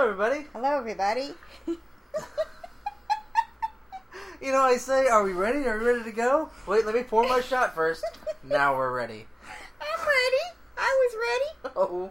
Hello, everybody. Hello, everybody. You know, I say, are we ready? Are we ready to go? Wait, let me pour my shot first. Now we're ready. I'm ready. I was ready. Oh.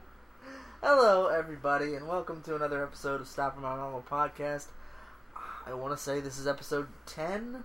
Hello, everybody, and welcome to another episode of Stopping My Mama podcast. I want to say this is episode 10,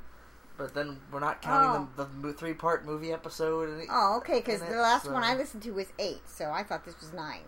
but then we're not counting the, oh. the three part movie episode. and- Oh, okay, because the last so- one I listened to was eight, so I thought this was nine.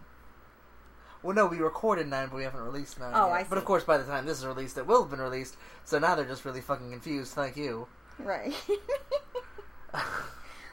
Well, no, we recorded 9, but we haven't released 9 Oh, yet. I But of course, by the time this is released, it will have been released, so now they're just really fucking confused. Thank you. Right.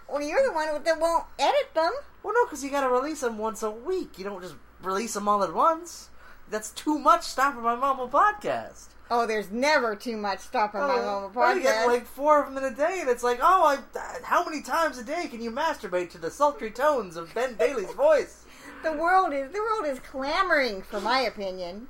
well, you're the one that won't edit them. Well, no, because you gotta release them once a week. You don't just release them all at once. That's too much stuff for My Mama podcast. Oh, there's never too much stuff on my oh, mama podcast. you get like four of them in a day, and it's like, oh, I, how many times a day can you masturbate to the sultry tones of Ben Bailey's voice? The world is the world is clamoring for my opinion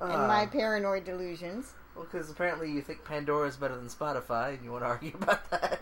and my Uh, paranoid delusions. well, because apparently you think Pandora is better than Spotify, and you want to argue about that.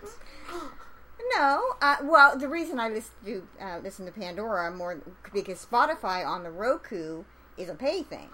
No, uh, well, the reason I listen to uh, listen to Pandora more because Spotify on the Roku is a pay thing.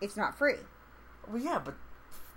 It's not free. Well, yeah, but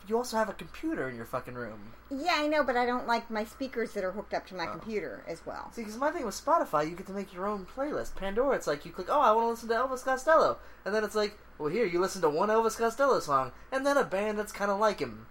you also have a computer in your fucking room. Yeah, I know, but I don't like my speakers that are hooked up to my Oh. computer as well. See, because my thing with Spotify, you get to make your own playlist. Pandora, it's like you click, oh, I want to listen to Elvis Costello, and then it's like, well, here you listen to one Elvis Costello song, and then a band that's kind of like him.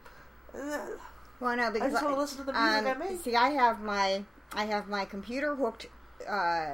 Well, no, because just wanna listen to the music um, I make. See, I have my I have my computer hooked uh,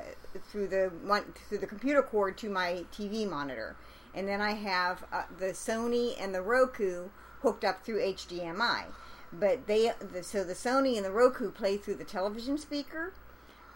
through the one through the computer cord to my TV monitor, and then I have uh, the Sony and the Roku hooked up through HDMI. But they the, so the Sony and the Roku play through the television speaker,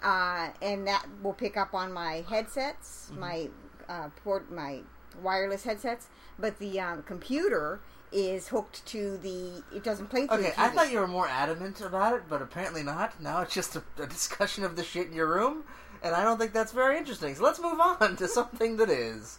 uh, and that will pick up on my headsets, Mm-hmm. my uh, port, my wireless headsets. But the um, computer is hooked to the. It doesn't play through. Okay, I thought you were more adamant about it, but apparently not. Now it's just a, a discussion of the shit in your room, and I don't think that's very interesting. So let's move on to something that is.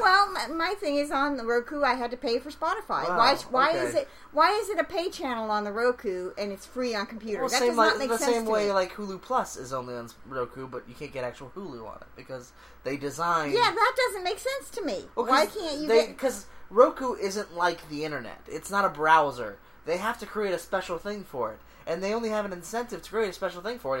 Well, my, thing is on the Roku. I had to pay for Spotify. Wow, why? Why okay. is it? Why is it a pay channel on the Roku and it's free on computer? Well, that same does not make the sense same to way me. like Hulu Plus is only on Roku, but you can't get actual Hulu on it because they design. yeah, that doesn't make sense to me. Well, why can't you They get? because Roku isn't like the internet. It's not a browser. They have to create a special thing for it, and they only have an incentive to create a special thing for it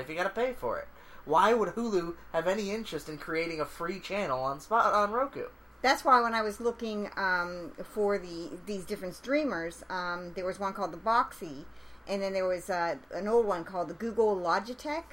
if you got to pay for it. Why would Hulu have any interest in creating a free channel on spot on Roku? That's why when I was looking um, for the these different streamers, um, there was one called the Boxee, and then there was uh, an old one called the Google Logitech,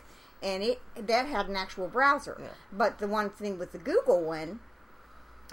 and it that had an actual browser. Yeah. But the one thing with the Google one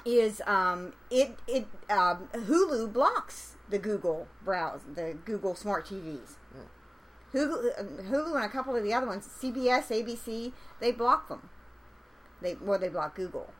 is um, it it um, Hulu blocks the Google browse the Google Smart TVs. Hulu, um, Hulu and a couple of the other ones, CBS, ABC, they block them. They well, they block Google.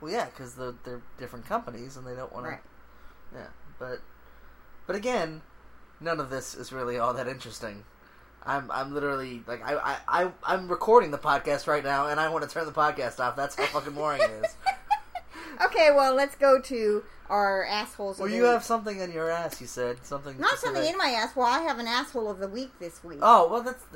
Well, yeah, because the, they're different companies and they don't want Right. to. Yeah, but but again, none of this is really all that interesting. I'm I'm literally like I I, I I'm recording the podcast right now and I want to turn the podcast off. That's how fucking boring it is. Okay, well, let's go to our assholes. Well, you the have something in your ass. You said something. not specific. something in my ass. Well, I have an asshole of the week this week. Oh well, that's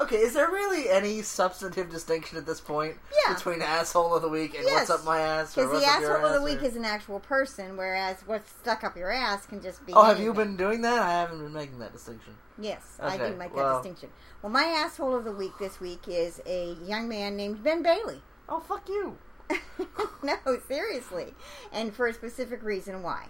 okay. Is there really any substantive distinction at this point Yeah. between asshole of the week and Yes. what's up my ass? Because the asshole of the week or- is an actual person, whereas what's stuck up your ass can just be. Oh, have you been doing that? I haven't been making that distinction. Yes, I Okay, do make well- that distinction. Well, my asshole of the week this week is a young man named Ben Bailey. Oh fuck you! no, seriously, and for a specific reason why.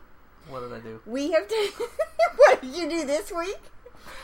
What did I do? We have to. what did you do this week?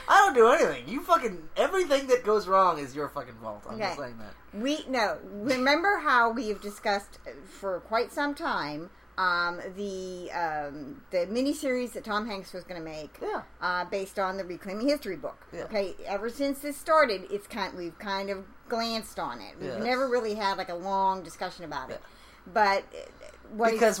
I don't do anything. You fucking everything that goes wrong is your fucking fault. I'm just saying that. We no. Remember how we have discussed for quite some time um, the um, the miniseries that Tom Hanks was going to make, Yeah. uh, based on the Reclaiming History book. Yeah. Okay, ever since this started, it's kind we've kind of glanced on it. We've Yes. never really had like a long discussion about it. Yeah. But uh, what Because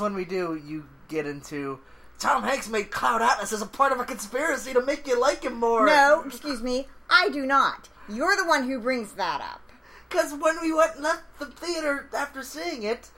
when we do, you get into Tom Hanks made Cloud Atlas as a part of a conspiracy to make you like him more. no, excuse me, I do not. You're the one who brings that up. because when we went and left the theater after seeing it,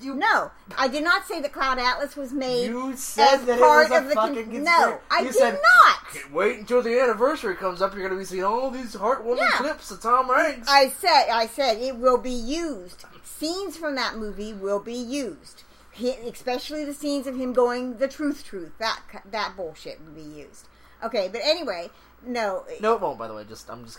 you No, I did not say that Cloud Atlas was made. You said that it part was a of the con- fucking conspiracy. No, I you did said, not. "Can't Wait until the anniversary comes up. You're going to be seeing all these heartwarming Yeah. clips of Tom Hanks. I said, I said it will be used. Scenes from that movie will be used. He, especially the scenes of him going the truth, truth. That that bullshit would be used. Okay, but anyway, no. No, it won't. By the way, just I'm just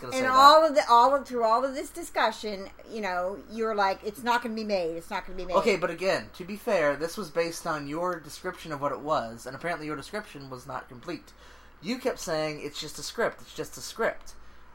gonna say And that. all of the all of through all of this discussion, you know, you're like, it's not going to be made. It's not going to be made. Okay, but again, to be fair, this was based on your description of what it was, and apparently your description was not complete. You kept saying it's just a script, it's just a script.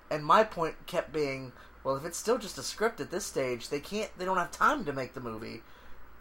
And my point kept being, well, if it's still just a script at this stage, they can't they don't have time to make the movie.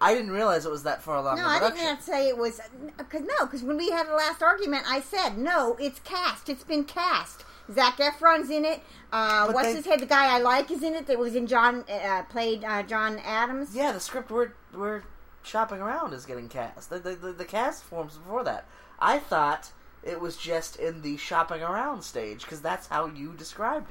I didn't realize it was that far along No, I production. did not say it was because no, because when we had the last argument, I said no, it's cast. It's been cast. Zac Efron's in it. Uh, what's they- his head? The guy I like is in it. That was in John uh, played uh, John Adams. Yeah, the script we're we're shopping around is getting cast. The the, the, the cast forms before that. I thought it was just in the shopping around stage because that's how you described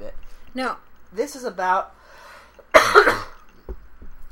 it. No, This is about.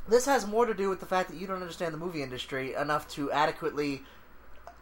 This has more to do with the fact that you don't understand the movie industry enough to adequately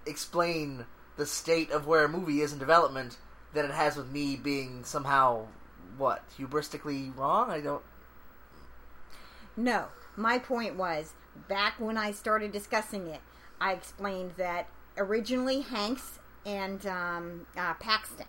explain the state of where a movie is in development than it has with me being somehow what hubristically wrong. I don't. no. My point was back when I started discussing it, I explained that originally Hanks and um, uh, Paxton.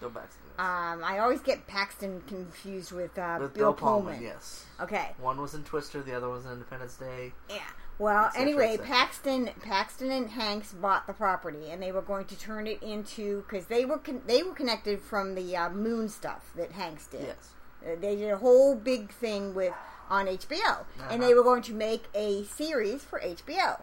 Go back to this. Um, I always get Paxton confused with, uh, with Bill, Bill Pullman, Pullman. yes. Okay. One was in Twister, the other was in Independence Day. Yeah. Well, cetera, anyway. Paxton, Paxton and Hanks bought the property, and they were going to turn it into because they were con- they were connected from the uh, Moon stuff that Hanks did. Yes. Uh, they did a whole big thing with on HBO, Uh-huh. and they were going to make a series for HBO.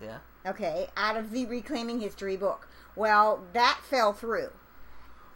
Yeah. Okay, out of the Reclaiming History book. Well, that fell through,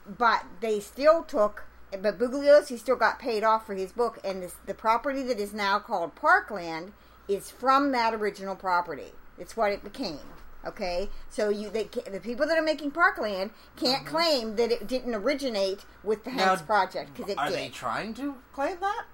but they still took. But Bugliosi still got paid off for his book, and this, the property that is now called Parkland is from that original property. It's what it became. Okay, so you they, the people that are making Parkland can't claim that it didn't originate with the Hanks project because it Are did. they trying to claim that?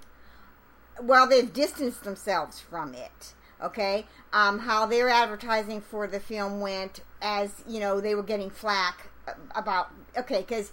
well, they've distanced themselves from it. Okay, um, how their advertising for the film went, as you know, they were getting flack about. Okay, because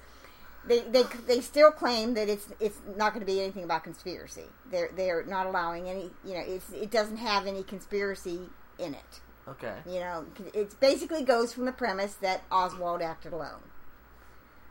they, they they still claim that it's it's not going to be anything about conspiracy. They're they're not allowing any. You know, it's it doesn't have any conspiracy in it. Okay. You know, it basically goes from the premise that Oswald acted alone.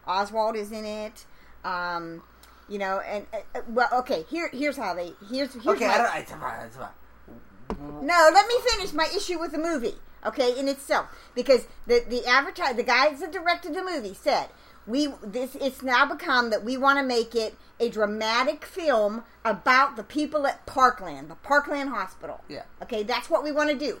Oswald is in it. Um, you know, and uh, uh, well, okay. Here, here's how they. Here's here's Okay, my, I don't. I, come on. no, let me finish my issue with the movie, okay, in itself, because the the advertise the guys that directed the movie said we this it's now become that we want to make it a dramatic film about the people at Parkland, the Parkland Hospital. Yeah. Okay, that's what we want to do.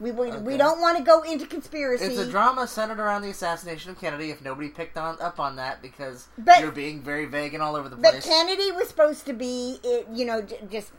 We we, we don't want to go into conspiracy. It's a drama centered around the assassination of Kennedy. If nobody picked on up on that, because But- you're being very vague and all over the But place. Kennedy was supposed to be, it, you know, j- just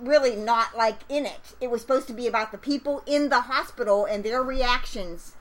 really not like in it. It was supposed to be about the people in the hospital and their reactions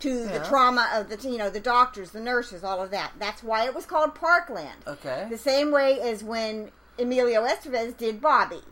to the trauma of the, you know, the doctors, the nurses, all of that. That's why it was called Parkland. okay. The same way as when Emilio Estevez did Bobby.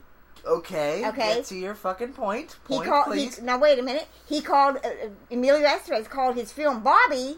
okay. Okay. Get to your fucking point. He called. please. He, now wait a minute. He called uh, uh, Emilio Estevez called his film Bobby,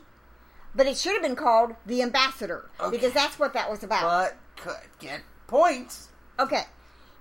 but it should have been called The Ambassador Okay. because that's what that was about. but could get points. Okay,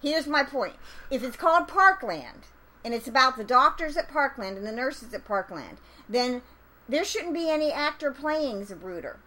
here's my point. If it's called Parkland and it's about the doctors at Parkland and the nurses at Parkland, then there shouldn't be any actor playing Zapruder.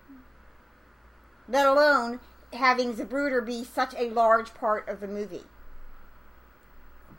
Let alone having Zapruder be such a large part of the movie.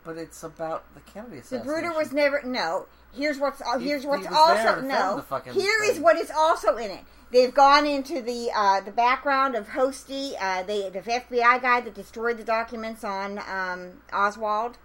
But it's about the Kennedy assassination. Zapruder was never no. Here's what's He- here's he what's was also no. the Here is thing. what is also in it. They've gone into the uh, the background of Hosty, uh, they, the FBI guy that destroyed the documents on um, Oswald.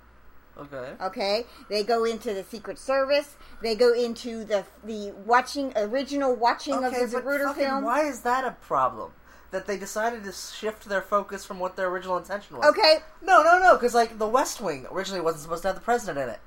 Okay. Okay, they go into the Secret Service. They go into the the watching original watching okay, of the Zapruder film. why is that a problem? That they decided to shift their focus from what their original intention was. Okay, No, no, no, because like The West Wing originally wasn't supposed to have the president in it.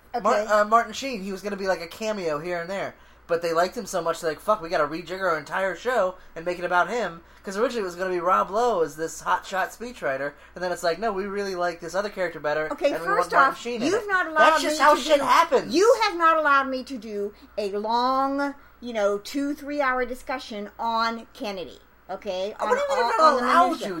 Okay. Mar- uh, Martin Sheen, he was going to be like a cameo here and there, but they liked him so much they're like, fuck, we got to rejigger our entire show and make it about him. Because originally it was going to be Rob Lowe as this hotshot speechwriter, and then it's like, no, we really like this other character better. Okay, and we first off, Sheen you've not allowed That's just me how to shit do, happens. You have not allowed me to do a long, you know, two three hour discussion on Kennedy. Okay, What on, do you mean on- if on I the allowed you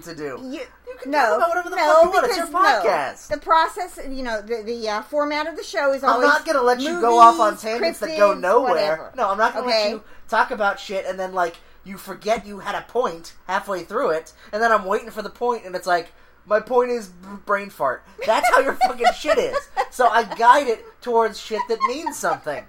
to do? You- You can no, talk about whatever the no, fuck you want. It's your because, no. The process, you know, the the uh, format of the show is I'm not gonna let you movies, go off on tangents that go nowhere. whatever. No, I'm not gonna Okay? let you talk about shit and then like you forget you had a point halfway through it, and then I'm waiting for the point, and it's like my point is b- brain fart. That's how your fucking shit is. So I guide it towards shit that means something.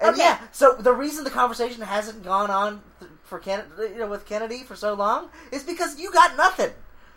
And Okay. yeah, so the reason the conversation hasn't gone on for Kennedy, you know, with Kennedy for so long is because you got nothing.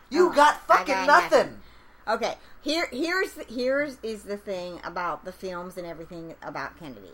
You Oh, got fucking got nothing. nothing. Okay, here here's the, here's is the thing about the films and everything about Kennedy.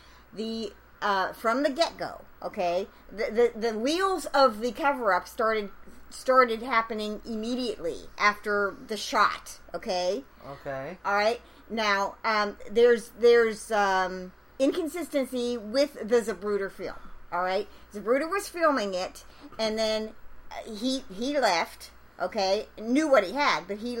The uh, from the get go, okay, the, the the wheels of the cover up started started happening immediately after the shot. Okay, Okay. all right. Now um, there's there's um, inconsistency with the Zapruder film. All right, Zapruder was filming it, and then uh, he he left. Okay, knew what he had, but he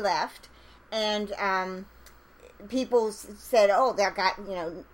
left, and um, people said, "Oh, that guy, you know,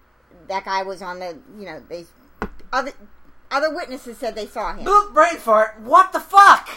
that guy was on the, you know, they other other witnesses said they saw him." Boop, brain fart. What the fuck?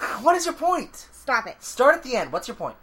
What is your point? Stop it. Start at the end. What's your point?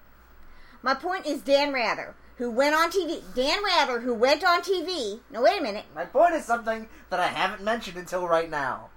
My point is Dan Rather, who went on TV. Dan Rather, who went on TV. No, wait a minute, My point is something that I haven't mentioned until right now.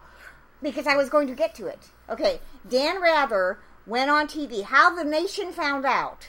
because I was going to get to it. Okay, Dan Rather went on TV. How the nation found out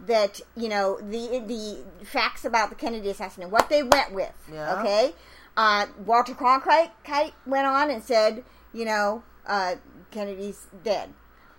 that you know the the facts about the Kennedy assassination, what they went with. Yeah. Okay, uh, Walter Cronkite went on and said, you know, uh, Kennedy's dead.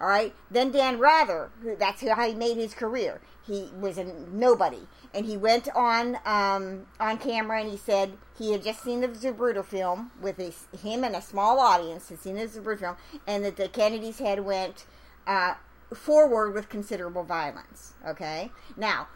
All right. Then Dan Rather, who that's how he made his career. He was a nobody, and he went on um, on camera and he said he had just seen the Zapruder film with his, him and a small audience had seen the Zapruder film, and that the Kennedy's head went uh, forward with considerable violence. Okay. Now,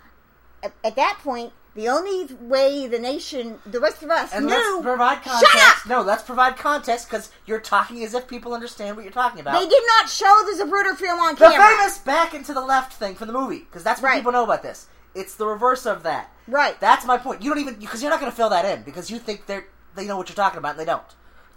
at, at that point, the only way the nation, the rest of us And knew. let's provide context. Shut up! No, let's provide context because you're talking as if people understand what you're talking about. They did not show the Zapruder film on camera. the camera. famous back into the left thing from the movie because that's what Right. people know about this. It's the reverse of that. Right. That's my point. You don't even because you're not going to fill that in because you think they're they know what you're talking about and they don't.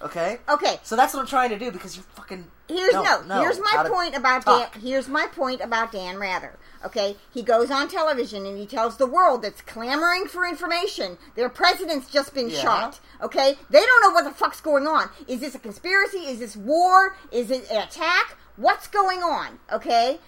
Okay. Okay. So that's what I'm trying to do because you fucking Here's no. no. no here's my point about Dan. Here's my point about Dan Rather. Okay, he goes on television and he tells the world that's clamoring for information. Their president's just been Yeah. shot. Okay, they don't know what the fuck's going on. Is this a conspiracy? Is this war? Is it an attack? What's going on? Okay,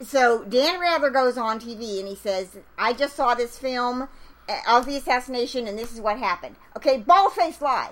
so Dan Rather goes on TV and he says, "I just saw this film uh, of the assassination, and this is what happened." Okay, bald faced lie,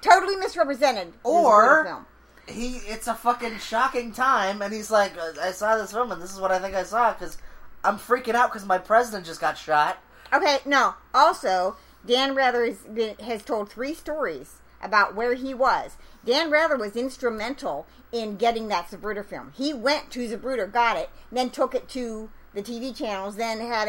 totally misrepresented. Or- he it's a fucking shocking time and he's like "Uh, i saw this film and this is what i think i saw because i'm freaking out because my president just got shot Okay, no. Also, Dan Rather has, been, has told three stories about where he was. Dan Rather was instrumental in getting that Zapruder film. He went to Zapruder, got it, then took it to the TV channels, then had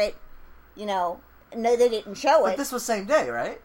it, you know, no, they didn't show it. but this was same day right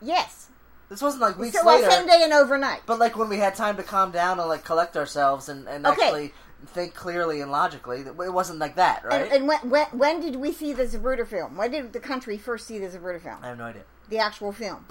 yes. This wasn't like weeks So, well, later same day and overnight. but like when we had time to calm down and like collect ourselves and, and Okay. actually think clearly and logically it wasn't like that right And, and when, when, when did we see the Zapruder film? When did the country first see the Zapruder film? i have no idea the actual film.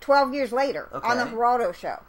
Twelve years later, on the Okay. Geraldo show.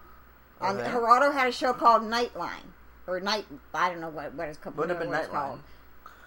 On Okay. Geraldo had a show called Nightline or Night. I don't know what what it's called. Would have been Nightline.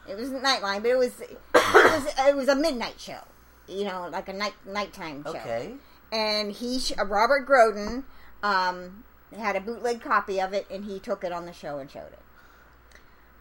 It was Nightline, but it was it was it was a midnight show. You know, like a night nighttime show. okay And he, sh- uh, Robert Groden, um, had a bootleg copy of it, and he took it on the show and showed it.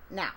Now,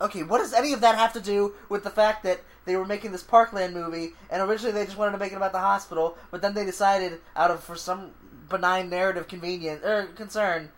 okay what does any of that have to do with the fact that they were making this parkland movie and originally they just wanted to make it about the hospital but then they decided out of for some benign narrative convenience or concern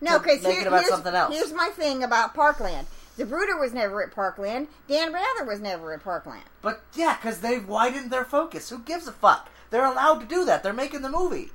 No, because here, about here's, something else. here's my thing about Parkland. Zapruder was never at Parkland. Dan Rather was never at Parkland. But yeah, because they've widened their focus. Who gives a fuck? They're allowed to do that. They're making the movie.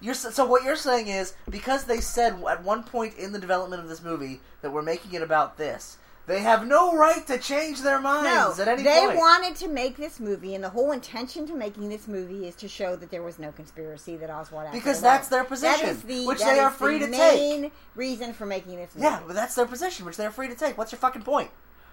You're so what you're saying is because they said at one point in the development of this movie that we're making it about this, they have no right to change their No, minds at any they point. They wanted to make this movie, and the whole intention to making this movie is to show that there was no conspiracy that Oswald acted Because that's their position, That is the, which they are free the to take. main reason for making this movie. yeah, but that's their position, which they're free to take. What's your fucking point?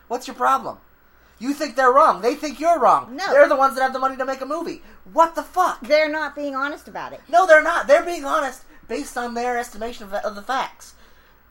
What's your problem? You think they're wrong. They think you're wrong. No. They're the ones that have the money to make a movie. What the fuck? They're not being honest about it. No, they're not. They're being honest based on their estimation of the, facts.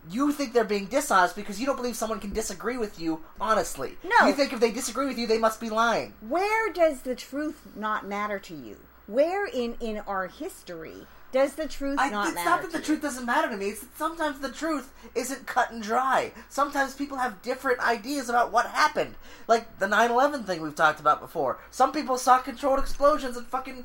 You think they're being dishonest because you don't believe someone can disagree with you honestly. No. You think if they disagree with you, they must be lying. Where does the truth not matter to you? Where in in our history does the truth I, not it's matter? not that the truth doesn't matter to me. It's that sometimes the truth isn't cut and dry. Sometimes people have different ideas about what happened. Like the 9-11 thing we've talked about before. Some people saw controlled explosions and fucking,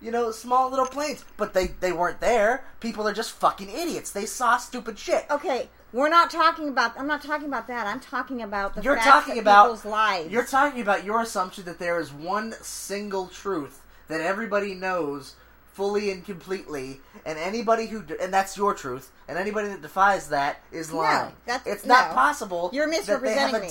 you know, small little planes. But they, they weren't there. People are just fucking idiots. They saw stupid shit. Okay, we're not talking about. I'm not talking about that. I'm talking about the You're talking about people's lives. You're talking about your assumption that there is one single truth that everybody knows fully and completely, and anybody who and that's your truth, and anybody that defies that is lying. that's- it's not no. possible. You're that they misrepresenting have a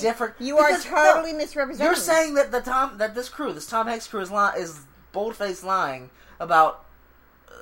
different. You are totally no, misrepresenting You're saying that the Tom that this crew, this Tom Hanks crew, is li- is bold faced lying about.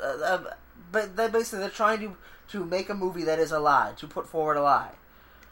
Uh, uh, but they basically they're trying to to make a movie that is a lie, to put forward a lie.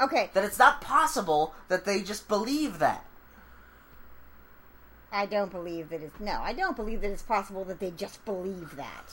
okay, That it's not possible that they just believe that. I don't believe that it's no. I don't believe that it's possible that they just believe that.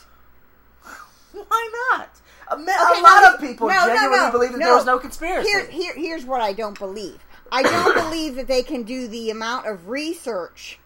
Why not? A, ma- Okay, a lot no, of people no, genuinely no, believe that there was no conspiracy. Here, here, here's what I don't believe. I don't believe that they can do the amount of research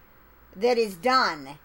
that is done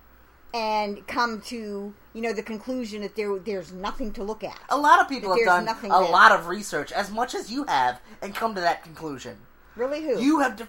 and come to you know the conclusion that there there's nothing to look at. a lot of people have done nothing a there. lot of research, as much as you have, and come to that conclusion. Really, who? You have to.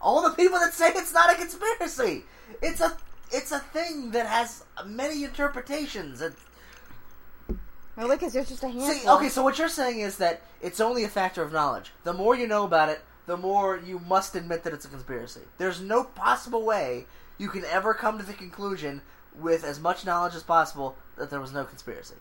All the people that say it's not a conspiracy. It's a it's a thing that has many interpretations. It, Really, because there's just a handful. see, okay, so what you're saying is that it's only a factor of knowledge. The more you know about it, the more you must admit that it's a conspiracy. There's no possible way you can ever come to the conclusion with as much knowledge as possible that there was no conspiracy.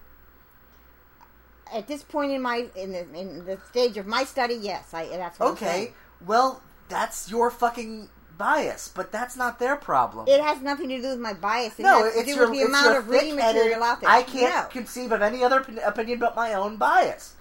At this point in my in the in the stage of my study, yes, I that's what I'm Okay, well, that's your fucking bias, but that's not their problem. It has nothing to do with my bias. It no, has to it's do your, with the amount of reading material out there. I can't No. conceive of any other opinion but my own bias.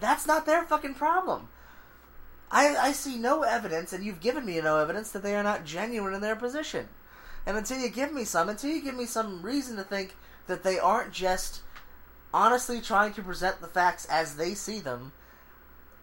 That's not their fucking problem. I, I see no evidence, and you've given me no evidence that they are not genuine in their position. And until you give me some, until you give me some reason to think that they aren't just honestly trying to present the facts as they see them,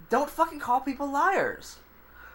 don't fucking call people liars.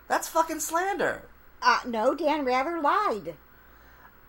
That's fucking slander. Uh, no, Dan Rather lied.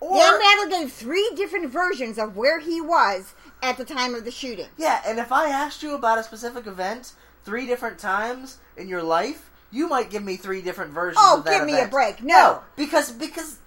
Or, Dan Rather gave three different versions of where he was at the time of the shooting. Yeah, and if I asked you about a specific event three different times in your life, you might give me three different versions Oh, of that give me a break. No. because because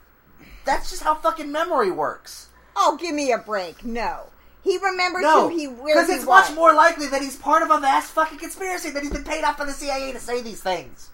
that's just how fucking memory works. Oh, give me a break. No. He remembers No, who he because it's was. much more likely that he's part of a vast fucking conspiracy that he's been paid off by the CIA to say these things.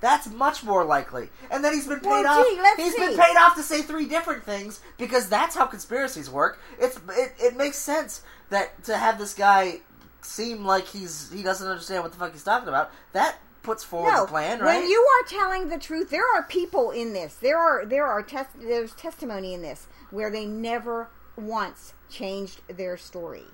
That's much more likely, and then he's been paid Well, off. gee, let's He's see. been paid off to say three different things because that's how conspiracies work. It's it, it makes sense that to have this guy seem like he's he doesn't understand what the fuck he's talking about. That puts forward no, the plan, right? when you are telling the truth, there are people in this. There are there are test there's testimony in this where they never once changed their story.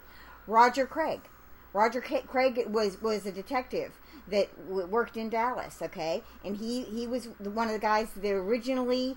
Roger Craig, Roger Craig was was a detective that w- worked in Dallas. Okay, and he he was one of the guys that originally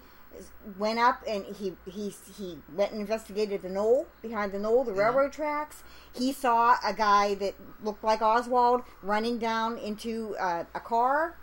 went up and he he he went and investigated the knoll behind the knoll, the railroad tracks. He saw a guy that looked like Oswald running down into uh, a car.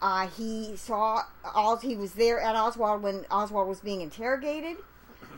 Uh, he saw Os. He was there at Oswald when Oswald was being interrogated.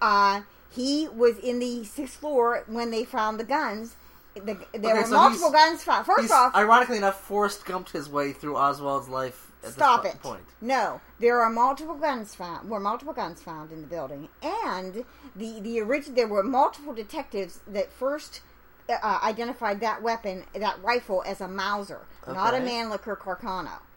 Uh, he was in the sixth floor when they found the guns. The, there Okay, were so multiple guns found. First off, ironically enough, Forrest gumped his way through Oswald's life. At Stop it! Point. No, there are multiple guns found. Were multiple guns found in the building, and the the original. There were multiple detectives that first uh, identified that weapon, that rifle, as a Mauser, not a Okay. Mannlicher Carcano.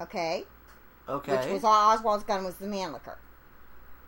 Okay, Okay. which was Oswald's gun was the Mannlicher.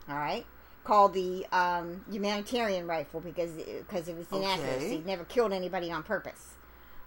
All right, called the um, humanitarian rifle because because of its inaccuracy. Okay. It never killed anybody on purpose.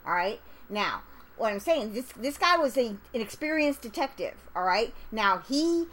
All right. Now, what I'm saying this this guy was a, an experienced detective. All right. Now he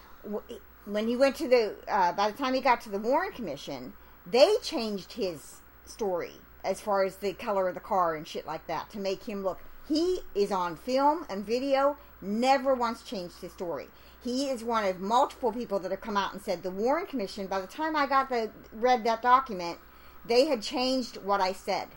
when he went to the uh, by the time he got to the Warren Commission, they changed his story as far as the color of the car and shit like that to make him look. He is on film and video. Never once changed his story. He is one of multiple people that have come out and said the Warren Commission. By the time I got the read that document, they had changed what I said.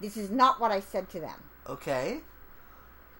This is not what I said to them. okay.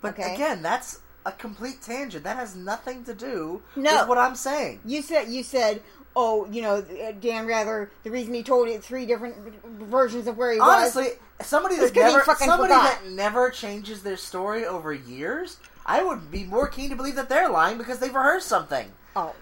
But Okay. again, that's a complete tangent. That has nothing to do No. with what I'm saying. You said you said, oh, you know, Dan Rather. The reason he told you three different versions of where he Honestly, was. Honestly, somebody that never somebody forgot. that never changes their story over years, I would be more keen to believe that they're lying because they've rehearsed something. Oh,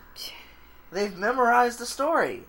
They've memorized the story.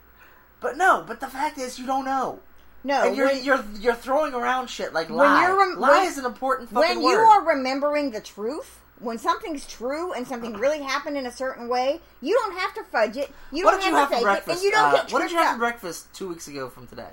But no, but the fact is you don't know. no. and you're when, you're you're throwing around shit like When lie. you're rem- lie when- is an important fucking when word. you are remembering the truth, when something's true and something really happened in a certain way, you don't have to fudge it. You don't did you have have to for fake it, and you don't Uh, get what did you have up. for breakfast two weeks ago from today?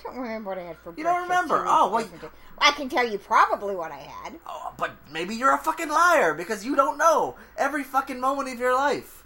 I don't remember what I had for You don't remember? Oh, well. I can tell you probably what I had. Oh, but maybe you're a fucking liar because you don't know every fucking moment of your life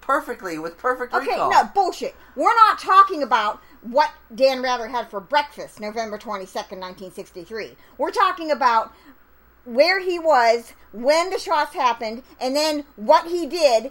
perfectly with perfect Okay, recall. no, bullshit. We're not talking about what Dan Rather had for breakfast November 22nd, 1963. We're talking about where he was when the shots happened and then what he did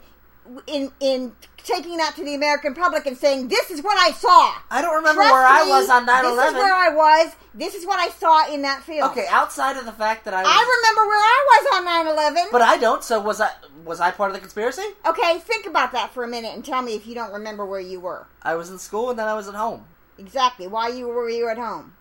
in in taking that to the American public and saying, "This is what I saw." I don't remember Trust where I was on 9 11. This is where I was. This is what I saw in that field. Okay, outside of the fact that I was. I remember where I was on 9/11. But I don't, so was I was I part of the conspiracy? okay, think about that for a minute and tell me if you don't remember where you were. I was in school and then I was at home Exactly. Why you were you at home?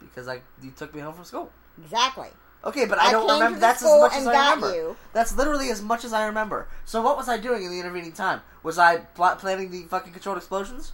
because I you took me home from school. Exactly. Okay, but I, I don't remember. That's as much as I remember. you. That's literally as much as I remember. So what was I doing in the intervening time? Was I pl- planning the fucking controlled explosions?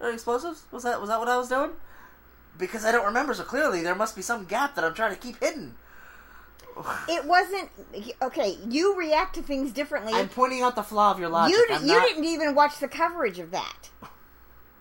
Or explosives? Was that was that what I was doing? Because I don't remember so clearly. There must be some gap that I'm trying to keep hidden. It wasn't okay. You react to things differently. I'm pointing out the flaw of your logic. you I'm you not- didn't even watch the coverage of that.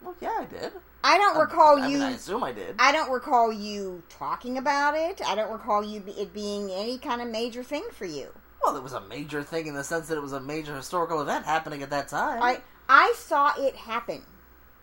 Well, yeah, I did. I don't recall I you. Mean, I assume I did. I don't recall you talking about it. I don't recall you it being any kind of major thing for you. Well, it was a major thing in the sense that it was a major historical event happening at that time. I I saw it happen.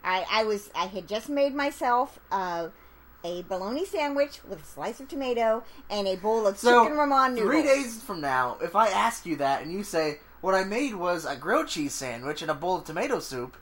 I I was I had just made myself uh, a bologna sandwich with a slice of tomato and a bowl of so chicken ramen noodles. three days from now, if I ask you that and you say what I made was a grilled cheese sandwich and a bowl of tomato soup,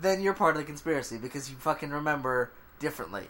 then you're part of the conspiracy because you fucking remember differently.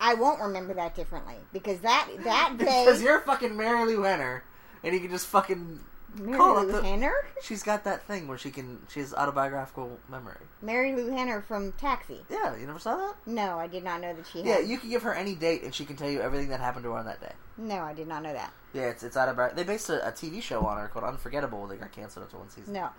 I won't remember that differently because that that day Because you're fucking Marilu Henner, and you can just fucking Mary call Lou the- Henner, She's got that thing where she can. She has autobiographical memory. Marilu Henner from Taxi. Yeah, you never saw that? No, I did not know that she had. Yeah, you can give her any date and she can tell you everything that happened to her on that day. No, I did not know that. Yeah, it's it's autobi. They based a, a TV show on her called Unforgettable. They got canceled after one season. No,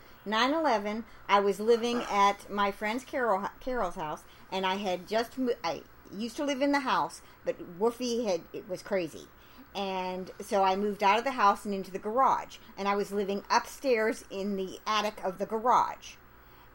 9/11. I was living at my friend's Carol Carol's house, and I had just mo- I used to live in the house, but Woofy had it was crazy, and so I moved out of the house and into the garage, and I was living upstairs in the attic of the garage,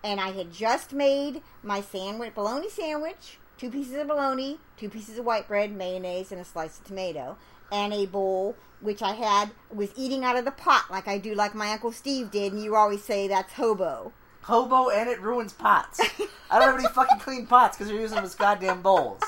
and I had just made my sandwich, bologna sandwich, two pieces of bologna, two pieces of white bread, mayonnaise, and a slice of tomato, and a bowl which I had was eating out of the pot like I do, like my uncle Steve did, and you always say that's hobo. Hobo and it ruins pots. I don't have any fucking clean pots because you're using them as goddamn bowls.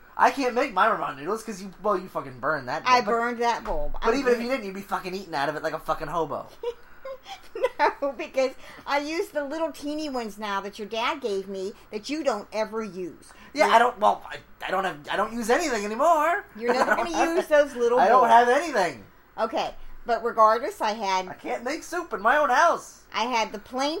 I can't make my ramen noodles because you well you fucking burned that. I burned that bowl. But I even if you didn't, you'd be fucking eating out of it like a fucking hobo. no, because I use the little teeny ones now that your dad gave me that you don't ever use. Yeah, I don't. Well, I, I don't have. I don't use anything anymore. You're never going to use those little. I don't have anything. Okay, but regardless, I had. I can't make soup in my own house. I had the plain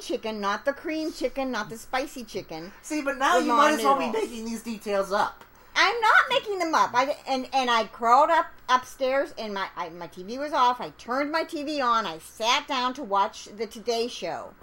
chicken, not the cream chicken, not the spicy chicken. See, but now you might as well be noodles. making these details up. I'm not making them up. I and and I crawled up upstairs and my I, my TV was off. I turned my TV on. I sat down to watch the Today Show,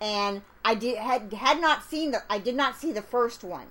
and I did had had not seen the I did not see the first one.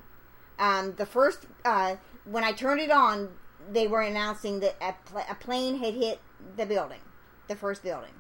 Um, the first uh, when I turned it on, they were announcing that a, pl- a plane had hit the building, the first building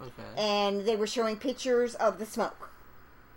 Okay. and they were showing pictures of the smoke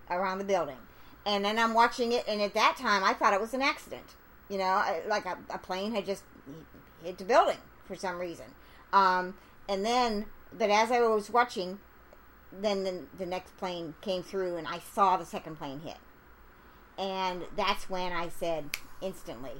around the building. And then I'm watching it, and at that time, I thought it was an accident. You know, I- like a, a plane had just hit the building for some reason. Um, and then, but as I was watching, then the, the next plane came through, and I saw the second plane hit. And that's when I said instantly,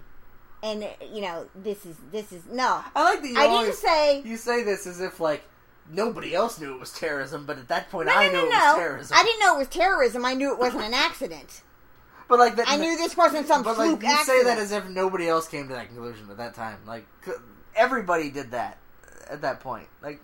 and you know, this is this is no. I like that you I didn't always say you say this as if like nobody else knew it was terrorism, but at that point no, I no, knew no, it was terrorism. I didn't know it was terrorism. I knew it wasn't an accident. But like that, I knew this wasn't some But fluke like you accident. say that as if nobody else came to that conclusion at that time. Like, everybody did that at that point. Like,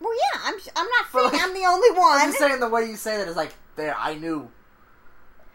Well, yeah, I'm. I'm not saying like, I'm the only one. I'm just saying the way you say that is like, there, I knew.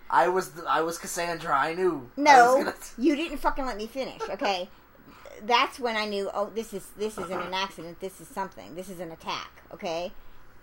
I was the, I was Cassandra. I knew. No, was gonna- you didn't fucking let me finish. Okay, that's when I knew. Oh, this is this isn't an accident. This is something. This is an attack. Okay,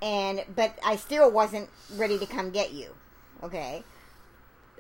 and but I still wasn't ready to come get you. Okay,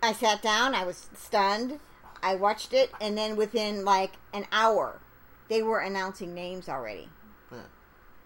I sat down. I was stunned. I watched it, and then within like an hour, they were announcing names already Yeah.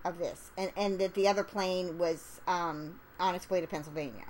of this, and and that the other plane was um, on its way to Pennsylvania.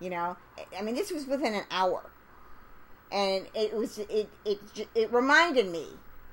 You know, I- mean, this was within an hour, and it was it it it reminded me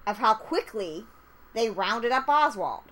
of how quickly they rounded up Oswald.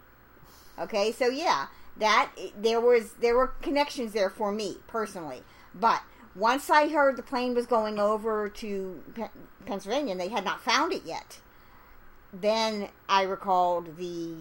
Okay, so yeah, that there was there were connections there for me personally, but once I heard the plane was going over to Pennsylvania and they had not found it yet, then I recalled the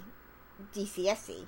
DCSC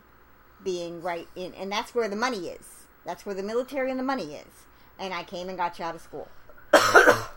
being right in, and that's where the money is. That's where the military and the money is. And I came and got you out of school,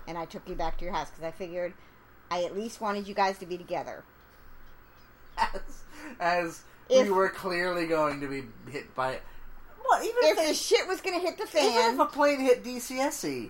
and I took you back to your house because I figured I at least wanted you guys to be together. as as If- we were clearly going to be hit by it. What even If if, the shit was going to hit the even if a plane hit DCSC,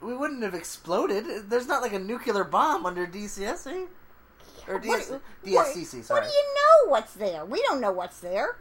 we wouldn't have exploded. There's not like a nuclear bomb under DCSC or DS, what, DSCC. Sorry. what do you know what's there? We don't know what's there.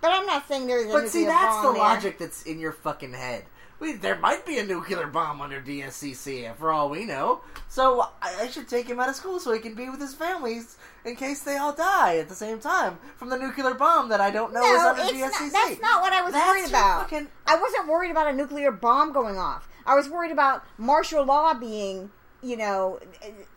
But I'm not saying there's a But see, that's the there. logic that's in your fucking head. We, there might be a nuclear bomb under DSCC, for all we know. So I, I should take him out of school so he can be with his families in case they all die at the same time from the nuclear bomb that I don't know is No, under it's DSCC. not, that's not what I was That's worried about. fucking- I wasn't worried about a nuclear bomb going off. I was worried about martial law being, you know,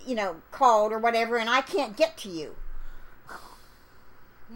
you know, called or whatever, and I can't get to you.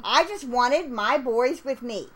I just wanted my boys with me.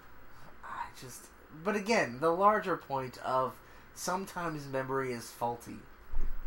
I just. But again, the larger point of sometimes memory is faulty,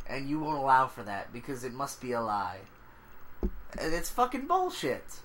and you won't allow for that because it must be a lie, and it's fucking bullshit.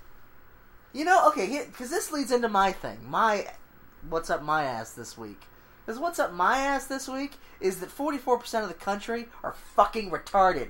You know, okay, because this leads into my thing. My what's up my ass this week. Because what's up my ass this week is that forty four percent of the country are fucking retarded.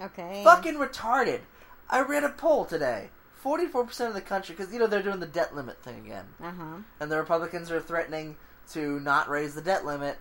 Okay. Fucking retarded. I read a poll today. Forty four percent of the country, because you know they're doing the debt limit thing again Uh huh. and the Republicans are threatening to not raise the debt limit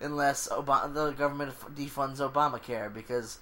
unless Obama, the government defunds Obamacare because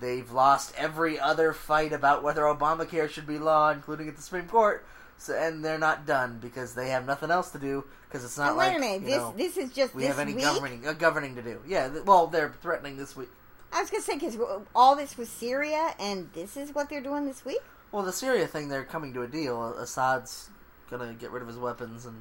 they've lost every other fight about whether Obamacare should be law, including at the Supreme Court. So, and they're not done because they have nothing else to do because it's not And wait like a minute. This know, this is just we have any week. governing uh, governing to do. Yeah, th- well, they're threatening this week. I was gonna say because all this was Syria, and this is what they're doing this week. Well, the Syria thing, they're coming to a deal. Assad's gonna get rid of his weapons, and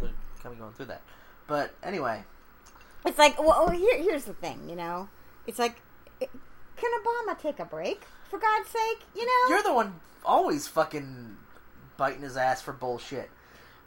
they're kind of going through that. But anyway, It's like, well, oh, here, here's the thing, you know. It's like, can Obama take a break? For God's sake, you know. You're the one always fucking biting his ass for bullshit.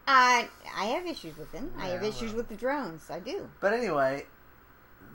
I I have issues with him. I have issues well. with the drones. I do. But anyway,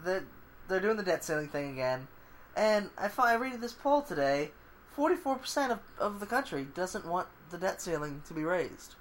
the they're doing the debt ceiling thing again, and I I read this poll today. Forty-four percent of, of the country doesn't want the debt ceiling to be raised.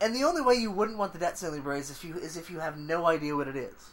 And the only way you wouldn't want the debt ceiling raised is if you is if you have no idea what it is,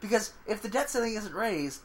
because if the debt ceiling isn't raised,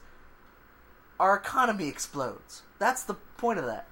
our economy explodes. That's the point of that.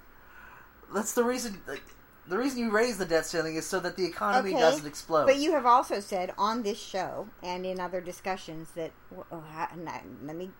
That's the reason. Like, the reason you raise the debt ceiling is so that the economy Okay, doesn't explode. But you have also said on this show and in other discussions that oh, let me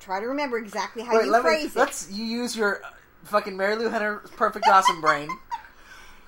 try to remember exactly how Wait, you let me, phrase it. let's you use your fucking Marilu Henner perfect awesome brain.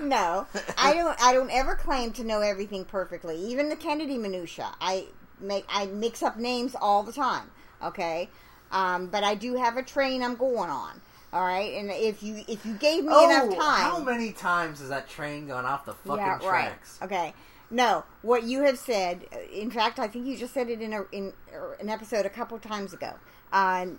No, I don't. I don't ever claim to know everything perfectly. Even the Kennedy minutia, I make I mix up names all the time. Okay, um, but I do have a train I'm going on. All right, and if you if you gave me enough time, Oh, how many times has that train gone off the fucking yeah, right. tracks? Okay. No, what you have said. uh, In fact, I think you just said it in a, in an episode a couple times ago. Um,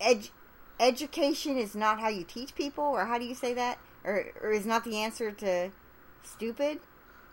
ed, education is not how you teach people, or how do you say that, or, or is not the answer to stupid.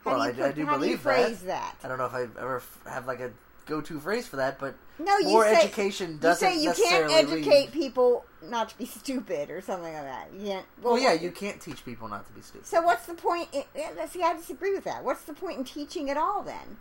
How Well, do you I- I do how do you believe that. phrase that? I don't know if I ever have like a go-to phrase for that, but No, you more say, education doesn't say you can't educate lead- people not to be stupid or something like that. You can't. Well, yeah, you can't teach people not to be stupid. So what's the point? In, see, I disagree with that. What's the point in teaching at all then?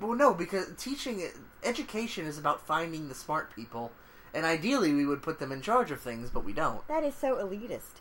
Well, no, because teaching, education is about finding the smart people And ideally, we would put them in charge of things, but we don't. That is so elitist.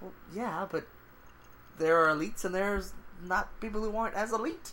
Well, yeah, but there are elites and there's not people who aren't as elite.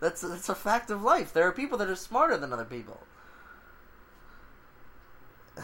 That's that's a fact of life. There are people that are smarter than other people.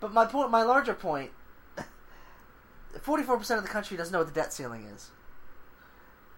but my point, my larger point, forty-four percent of the country doesn't know what the debt ceiling is,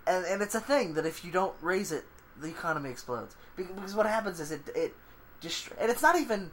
and and it's a thing that if you don't raise it, the economy explodes. Because what happens is it it just and it's not even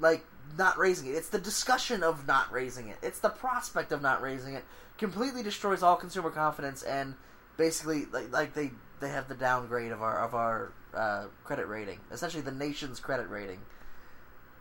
like not raising it. It's the discussion of not raising it. It's the prospect of not raising it completely destroys all consumer confidence and basically like like they they have the downgrade of our of our uh, credit rating, essentially the nation's credit rating,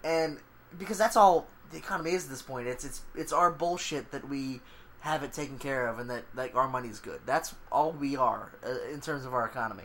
and because that's all the economy is at this point. It's it's it's our bullshit that we have it taken care of and that like our money's good. That's all we are uh, in terms of our economy.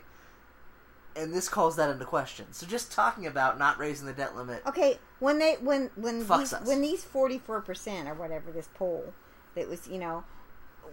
And this calls that into question. So just talking about not raising the debt limit. Okay, when they when when these, us. when these forty four percent or whatever this poll that was you know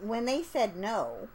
when they said no,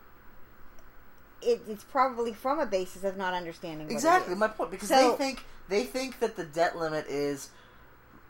it, it's probably from a basis of not understanding what Exactly my point because So- they think they think that the debt limit is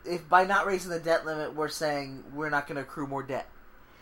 if by not raising the debt limit we're saying we're not going to accrue more debt.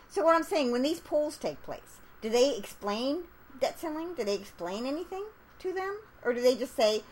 So what I'm saying, when these polls take place, do they explain debt ceiling? Do they explain anything to them, or do they just say,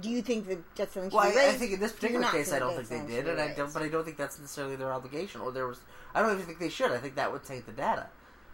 "Do you think the debt ceiling should Well, be I, I raised?" think in this Do you particular not case, I don't debt think they ceiling did, should be and I don't, raised? but I don't think that's necessarily their obligation. Or there was, I don't even think they should. I think that would taint the data.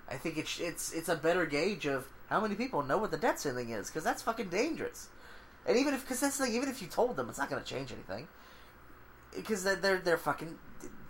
I think it's it's it's a better gauge of how many people know what the debt ceiling is because that's fucking dangerous. And even if because that's the thing, even if you told them, it's not going to change anything because they're they're, they're fucking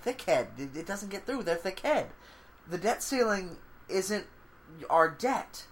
thickhead. It, it doesn't get through. They're thickhead. The debt ceiling isn't our debt.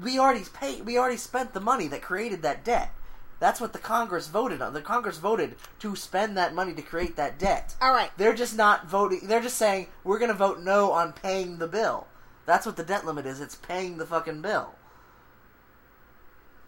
We already paid. We already spent the money that created that debt. That's what the Congress voted on. The Congress voted to spend that money to create that debt. All right. They're just not voting. They're just saying we're going to vote no on paying the bill. That's what the debt limit is. It's paying the fucking bill.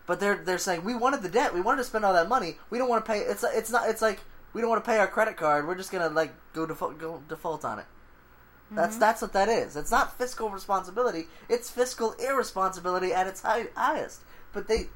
But they're they're saying we wanted the debt. We wanted to spend all that money. We don't want to pay. It's it's not. It's like we don't want to pay our credit card. We're just gonna like go default go default on it. That's mm-hmm. that's what that is. It's not fiscal responsibility. It's fiscal irresponsibility at its high, highest. But they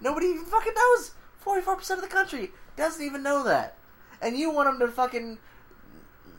nobody even fucking knows. Forty four percent of the country doesn't even know that. And you want them to fucking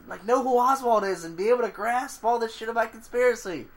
like know who Oswald is and be able to grasp all this shit about conspiracy.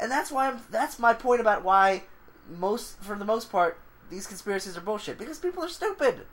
And that's why I'm. That's my point about why most, for the most part, these conspiracies are bullshit because people are stupid.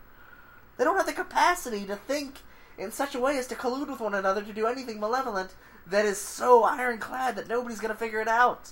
They don't have the capacity to think in such a way as to collude with one another to do anything malevolent that is so ironclad that nobody's going to figure it out.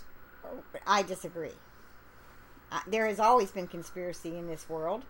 I disagree. There has always been conspiracy in this world,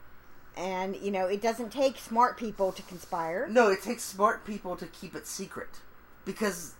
and you know it doesn't take smart people to conspire. No, it takes smart people to keep it secret because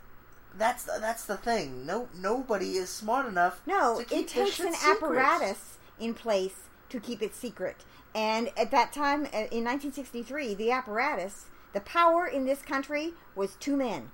that's that's the thing. No, nobody is smart enough. No, to keep it takes an secret. apparatus in place to keep it secret. And at that time, uh, in 1963, the apparatus, the power in this country was two men.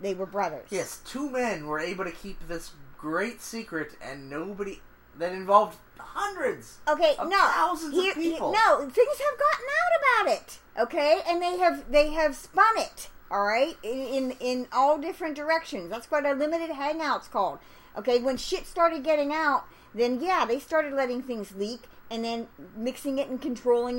They were brothers. Yes, two men were able to keep this great secret, and nobody that involved hundreds. Okay, of no, thousands of people. no, things have gotten out about it. Okay, and they have they have spun it. All right, in in, in all different directions. That's what a limited hangout's called. Okay, when shit started getting out, then yeah, they started letting things leak and then mixing it and controlling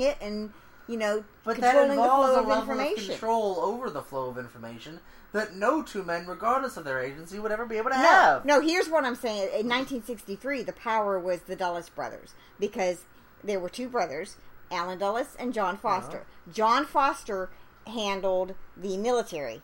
it and you know But that involves flow a of level of control over the flow of information that no two men, regardless of their agency, would ever be able to No, have. no. Here's what I'm saying. In 1963, the power was the Dulles brothers because there were two brothers, Allen Dulles and John uh-huh. Foster. John Foster handled the military,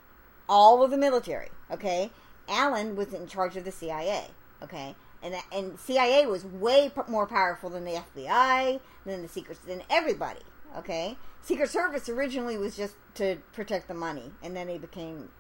all of the military. Okay, Allen was in charge of the CIA. Okay, and and CIA was way more powerful than the FBI, than the secret, than everybody. Okay, Secret Service originally was just to protect the money, and then they became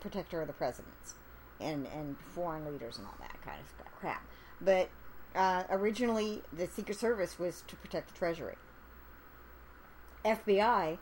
protector of the presidents and and foreign leaders and all that kind of crap. But uh, originally, the Secret Service was to protect the Treasury. FBI,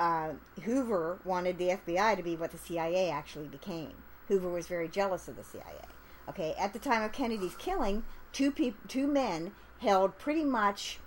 uh, Hoover wanted the FBI to be what the CIA actually became. Hoover was very jealous of the CIA. Okay, at the time of Kennedy's killing, two peop- two men held pretty much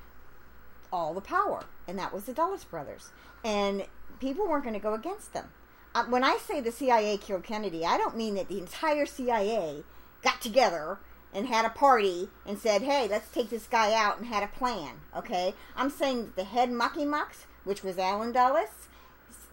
all the power, and that was the Dulles brothers. And people weren't going to go against them. Uh, when I say the CIA killed Kennedy, I don't mean that the entire CIA got together and had a party and said, "Hey, let's take this guy out," and had a plan. Okay, I'm saying that the head mucky mucks which was Allen Dulles,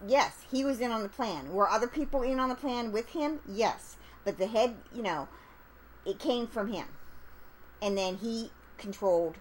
yes, he was in on the plan. Were other people in on the plan with him? Yes. But the head, you know, it came from him. And then he controlled.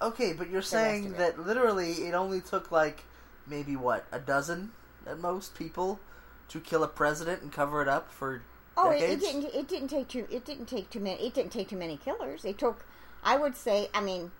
Okay, but you're saying that literally it only took like maybe what a dozen at most people to kill a president and cover it up for Oh, it, it didn't. It didn't take too. It didn't take too many. It didn't take too many killers. It took. I would say. I mean,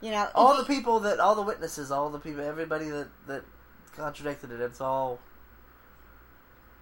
you know, all it- the people that all the witnesses, all the people, everybody that that contradicted it, it's all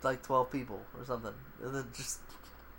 like twelve people or something. And then just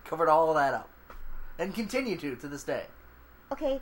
covered all that up and continue to to this day. okay,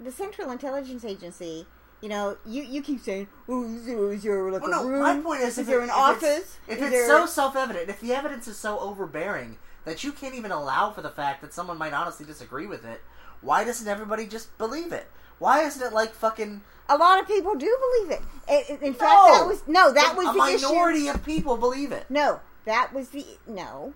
the Central Intelligence Agency. You know, you, you keep saying, "Oh, is there, like Well, a no, room? my point is, is if there it- an if office? It's, if Is it's there- so self-evident, if the evidence is so overbearing that you can't even allow for the fact that someone might honestly disagree with it, why doesn't everybody just believe it? Why isn't it like fucking? a lot of people do believe it. In fact, No! that was no, that was a the issue. minority of people believe it. No, that was the no.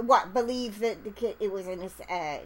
What believe that the kid it was in this? Uh,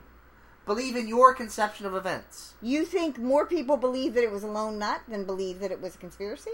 Believe in your conception of events. you think more people believe that it was a lone nut than believe that it was a conspiracy?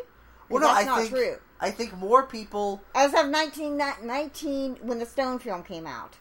Well, no, that's I not think true. I think more people. As of 1919, when the Stone film came out,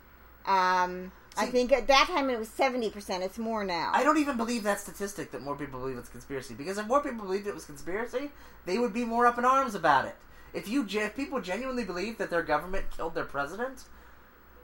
um, I think at that time it was 70%. It's more now. I don't even believe that statistic that more people believe it's conspiracy because if more people believed it was conspiracy, they would be more up in arms about it. If you if people genuinely believe that their government killed their president,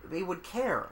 they would care.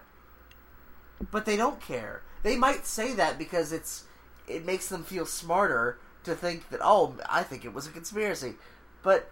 But they don't care. They might say that because it's it makes them feel smarter to think that oh, I think it was a conspiracy. But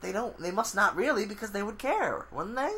they don't they must not really because they would care, wouldn't they?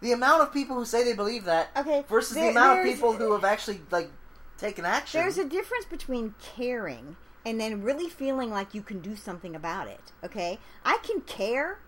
The amount of people who say they believe that Okay, versus the amount of people who have actually like taken action. There's a difference between caring and then really feeling like you can do something about it. Okay, I can care.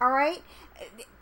All right,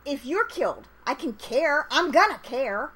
if you're killed, I can care. I'm gonna care.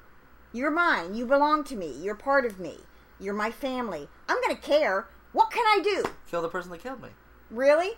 You're mine. You belong to me. You're part of me. You're my family. I'm gonna care. What can I do? kill the person that killed me. Really?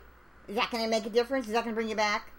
Is that gonna make a difference? Is that gonna bring you back?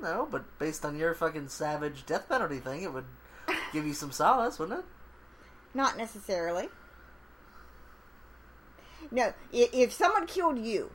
No, but based on your fucking savage death penalty thing, it would give you some solace, wouldn't it? Not necessarily. No, if someone killed you,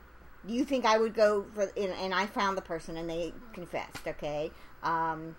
do you think I would go for? And, and I found the person, and they confessed. Okay, um,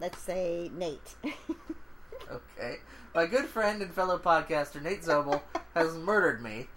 let's say Nate. Okay. My good friend and fellow podcaster Nate Zobel has murdered me.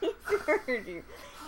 he murdered you,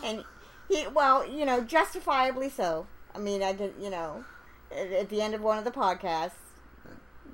and he well, you know, justifiably so. I mean, I did, you know, at, at the end of one of the podcasts,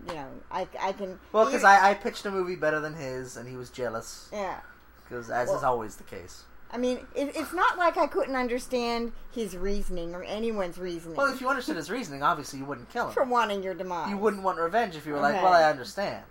you know, I I can Well, because I, I pitched a movie better than his, and he was jealous. yeah. Because as is always the case. I mean, it, it's not like I couldn't understand his reasoning or anyone's reasoning Well, if you understood his reasoning, obviously you wouldn't kill him. for wanting your demise. You wouldn't want revenge if you were like, well, I understand.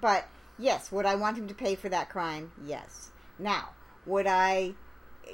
But yes, would I want him to pay for that crime? Yes. Now, would I,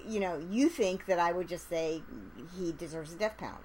you know, you think that I would just say he deserves a death penalty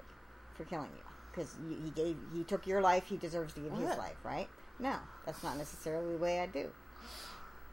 for killing you because he gave, he took your life, he deserves to give Well, his life, right? No, that's not necessarily the way I do.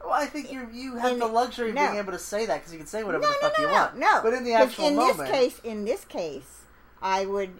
Well, I think you you have In the luxury of no. being able to say that because you can say whatever no, the fuck no, you no, want. no. But in the actual in moment, this case, in this case, I would,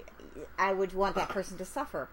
I would want that person to suffer.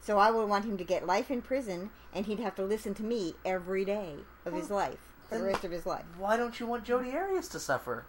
So I would want him to get life in prison, and he'd have to listen to me every day of his life for the rest of his life. why don't you want Jodi Arias to suffer?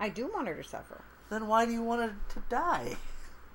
I do want her to suffer. Then why do you want her to die?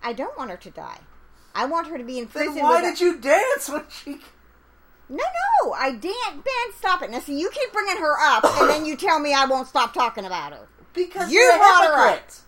I don't want her to die. I want her to be in prison. Then why with a- did you dance when she? No, no, I didn't. Ben, stop it. Now, see, you keep bringing her up, and then you tell me I won't stop talking about her. Because You you are a brought her up. hypocrite.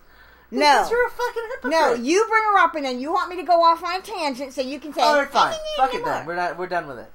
No. Because you're a fucking hypocrite. No, you bring her up, and then you want me to go off on a tangent so you can say, All right, fine. Fuck it then. We're not. We're done with it.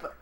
But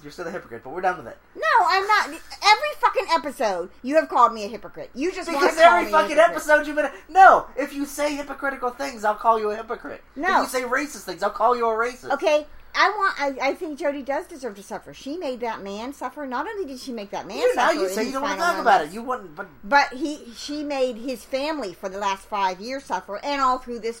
you're still a hypocrite. But we're done with it. No, I'm not. Every fucking episode, you have called me a hypocrite. You just want Because every fucking episode you've been. No, if you say hypocritical things, I'll call you a hypocrite. No. If you say racist things, I'll call you a racist. Okay, I want. I, I think Jodi does deserve to suffer. She made that man suffer. Not only did she make that man You, now suffer, you say you don't want to talk about it. You wouldn't. But But he, she made his family for the last five years suffer, and all through this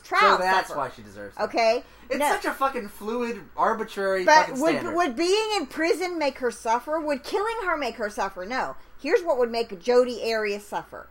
trial. so that's suffer. why she deserves it. Okay, It's No. such a fucking fluid, arbitrary But would standard. would being in prison make her suffer? Would killing her make her suffer? No. Here's what would make Jodi Arias suffer: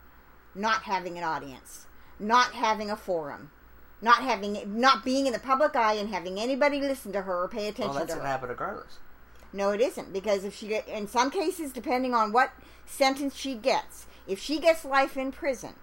not having an audience, not having a forum, not having, not being in the public eye, and having anybody listen to her or pay attention well, that's to her. happen regardless. No, it isn't because if she get in some cases, depending on what sentence she gets, if she gets life in prison,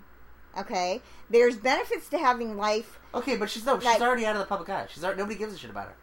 okay, there's benefits to having life. Okay, but she's no, she's already out of the public eye. She's already, nobody gives a shit about her.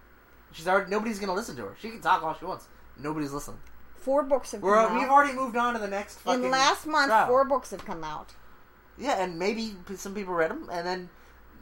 She's already nobody's gonna listen to her. She can talk all she wants. Nobody's listening. Four books have We're come we've already moved on to the next. Fucking In last month, trial. four books have come out. Yeah, and maybe some people read them, and then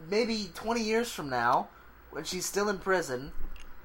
maybe twenty years from now, when she's still in prison,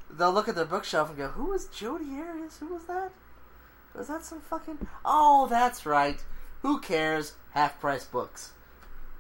they'll look at their bookshelf and go, "Who was Jodi Arias? Who was that? Was that some fucking? Oh, that's right. Who cares? Half price books.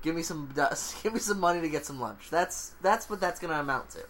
Give me some. Give me some money to get some lunch. That's that's what that's gonna amount to.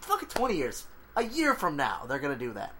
Fucking twenty years, a year from now, they're gonna do that.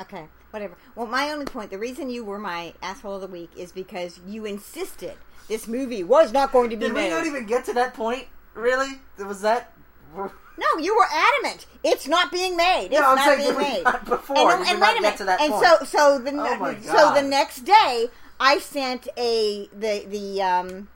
Okay, whatever. Well, my only point, the reason you were my asshole of the week is because you insisted this movie was not going to be made. Did we not even get to that point? Really? Was that? No, you were adamant. It's not being made. It's No, not being made. not before? And, and wait a minute. to that and point? so, so the Oh so the next day, I sent a the the um,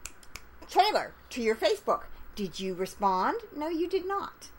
trailer to your Facebook. Did you respond? No, you did not.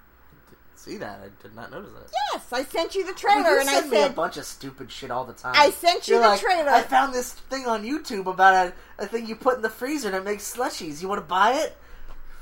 See that? I did not notice that. Yes, I sent you the Well, trailer, you and I send me a bunch of stupid shit all the time. I sent you You're the like, trailer. I found this thing on YouTube about a, a thing you put in the freezer and it makes slushies. You want to buy it?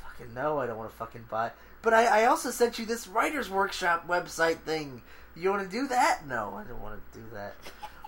Fucking no, I don't want to fucking buy it. But I, I also sent you this writer's workshop website thing. You want to do that? No, I don't want to do that.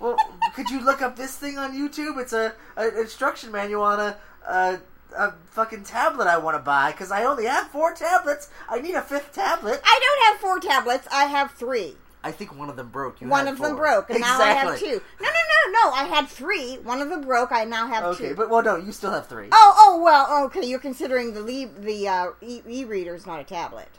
Well, could you look up this thing on YouTube? It's a an instruction manual on a a, a fucking tablet I want to buy because I only have four tablets. I need a fifth tablet. I don't have four tablets. I have three. I think one of them broke. You one of them broke, and exactly. now I have two. No, no, no, no. I had three. One of them broke. I now have Okay, two. but well, no, you still have three. Oh, oh, well, okay. You're considering the le- the uh, e- e-reader is not a tablet.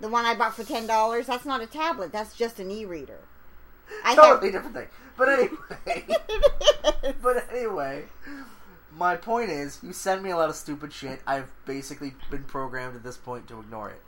The one I bought for ten dollars, that's not a tablet. That's just an e-reader. I totally different thing. But anyway, but anyway, my point is, you send me a lot of stupid shit. I've basically been programmed at this point to ignore it.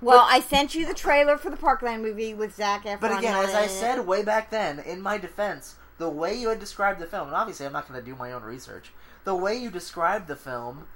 well, I sent you the trailer for the Parkland movie with Zac Efron. But again, as I said way back then, in my defense, the way you had described the film, and obviously I'm not going to do my own research, the way you described the film,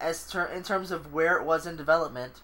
as ter- in terms of where it was in development,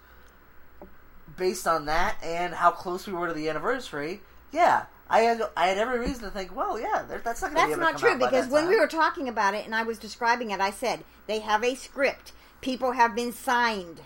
based on that and how close we were to the anniversary, yeah, I had I had every reason to think, well, yeah, that's not going to be That's not true because when we were talking about it and I was describing it, I said they have a script. People have been signed.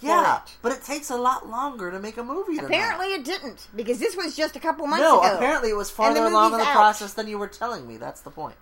yeah, it. but it takes a lot longer to make a movie. Than Apparently, that. it didn't because this was just a couple months no, ago. apparently it was farther the along in the out. process than you were telling me. That's the point.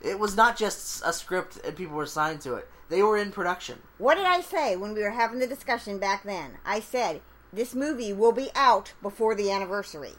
It was not just a script and people were signed to it. They were in production. What did I say when we were having the discussion back then? I said this movie will be out before the anniversary,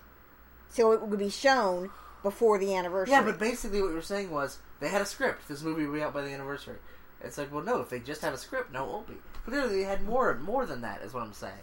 so it would be shown before the anniversary. Yeah, but basically what you were saying was they had a script. This movie will be out by the anniversary. It's like, well, no, if they just have a script, no, it won't be. Clearly, they had more more than that. Is what I'm saying.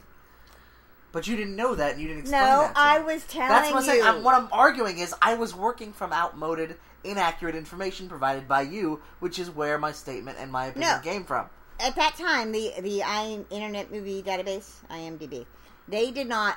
But you didn't know that, and you didn't explain no, that. to I me. was telling That's what I'm saying. I'm, what I'm arguing is I was working from outmoded, inaccurate information provided by you, which is where my statement and my opinion No. came from. At that time, the the I, Internet Movie Database (IMDb), they did not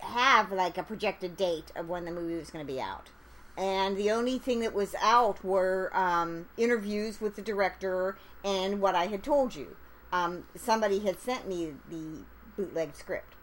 have like a projected date of when the movie was going to be out. And the only thing that was out were um, interviews with the director and what I had told you. Um, somebody had sent me the bootleg script.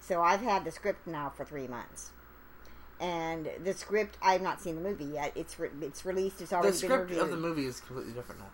So I've had the script now for three months. And the script, I've not seen the movie yet. It's re- it's released. It's already The script reviewed. of the movie is completely different now.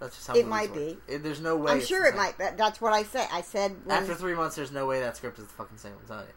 That's just how It might work. be. It- there's no way. I'm sure it might. That, that's what I said. I said After three months, there's no way that script is the fucking same. I'm telling you.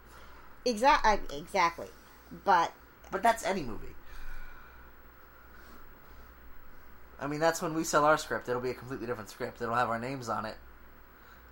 Exactly. Exactly. But But that's any movie. I mean, that's when we sell our script. It'll be a completely different script. It'll have our names on it,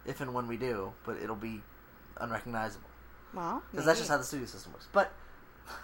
if and when we do, but it'll be unrecognizable well, because that's just how the studio system works. But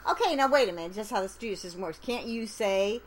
Okay, now wait a minute. Just how the studio system works. Can't you say?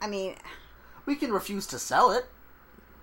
I mean, we can refuse to sell it.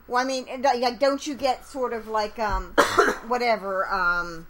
well, I mean, like, don't you get sort of like um, whatever um.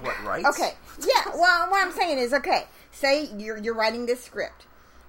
What rights? Okay, yeah. Well, what I'm saying is, okay. Say you're you're writing this script,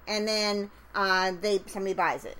and then uh, they somebody buys it,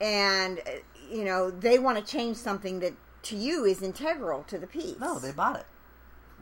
and uh, you know they want to change something that to you is integral to the piece. No, they bought it.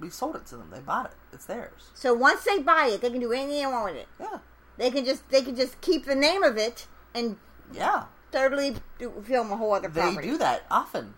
We sold it to them. They bought it. It's theirs. So once they buy it, they can do anything they want with it. Yeah. They can just they can just keep the name of it and Yeah. totally do, film a whole other They property. do that often.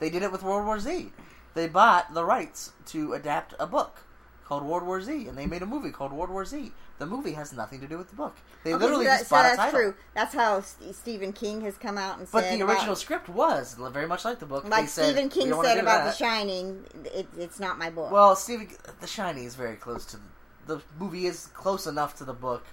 They did it with World War Z. they bought the rights to adapt a book called World War Z, and they made a movie called World War Z. The movie has nothing to do with the book. They Okay, literally so that- just so that's a title. true. That's how S- Stephen King has come out and But said. But the original about- script was very much like the book. like said, Stephen "We King said about that." The Shining, it, it's not my book. Well, Stephen, The Shining is very close to the, the movie. is close enough to the book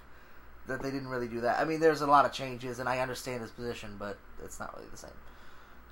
that they didn't really do that. I mean, there's a lot of changes, and I understand his position, but it's not really the same.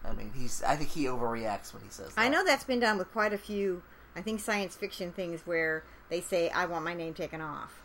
I mean, he's. I think he overreacts when he says. That. I know that's been done with quite a few. I think science fiction things where they say, "I want my name taken off."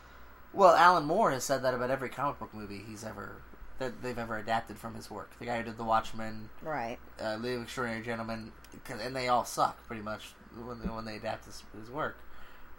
Well, Alan Moore has said that about every comic book movie he's ever that they've ever adapted from his work. The guy who did The Watchmen, Right. uh, League of Extraordinary Gentlemen, and they all suck pretty much when they, when they adapt his, his work.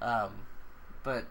Um, but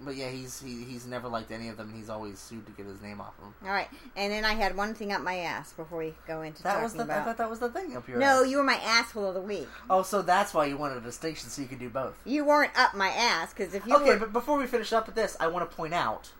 but yeah, he's he, he's never liked any of them. He's always sued to get his name off them. All right. And then I had one thing up my ass before we go into That talking was the I thought that was the thing up your no, ass. you were my asshole of the week. Oh, so that's why you wanted a distinction so you could do both. You weren't up my ass because if you Okay, were, but before we finish up with this, I want to point out.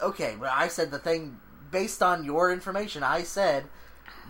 Okay, but I said the thing based on your information. I said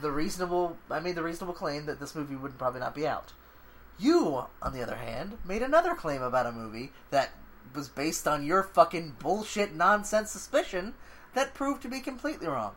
the reasonable. I made the reasonable claim that this movie would probably not be out. You, on the other hand, made another claim about a movie that was based on your fucking bullshit nonsense suspicion that proved to be completely wrong.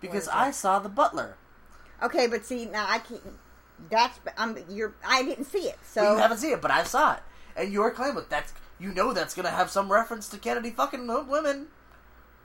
Because I saw the Butler. okay, but see now I can't. That's I'm you're I didn't see it, so Well, you haven't seen it, but I saw it, and your claim was that's you know that's gonna have some reference to Kennedy fucking women,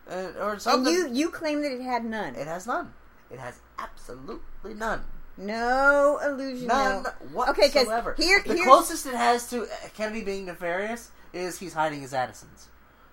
uh, or and something. you you claim that it had none. It has none. It has absolutely none. no illusion. None no. Okay, whatsoever. here the here's closest it has to uh, Kennedy being nefarious is he's hiding his Addison's,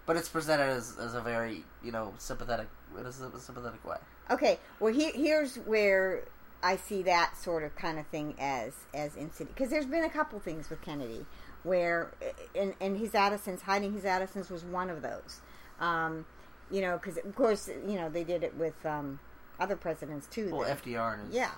but it's presented as, as a very you know sympathetic, is a sympathetic way. Okay, well here, here's where I see that sort of kind of thing as as incident because there's been a couple things with Kennedy where and and his Addison's hiding his Addison's was one of those. Um, you know, because of course you know they did it with um, other presidents too. Well, then. FDR and his Yeah.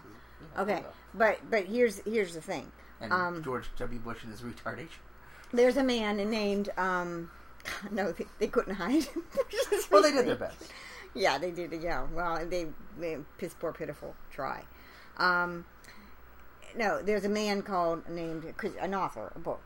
Okay, but but here's here's the thing. and Um, George W. Bush and his retardation. There's a man named um, no, they, they couldn't hide. Well, they did their best. Yeah, they did. Yeah, well, they, they piss poor pitiful try. Um, no, there's a man called named an author, a book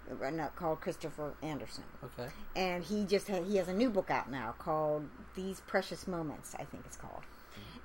called Christopher Andersen, Okay. and he just had, he has a new book out now called These Precious Moments, I think it's called,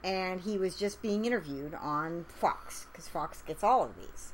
and he was just being interviewed on Fox because Fox gets all of these,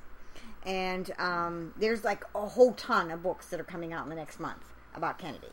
and um, there's like a whole ton of books that are coming out in the next month about Kennedy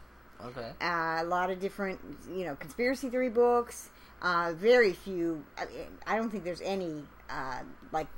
Okay. uh, a lot of different, you know, conspiracy theory books. Uh, very few. I, I don't think there's any uh, like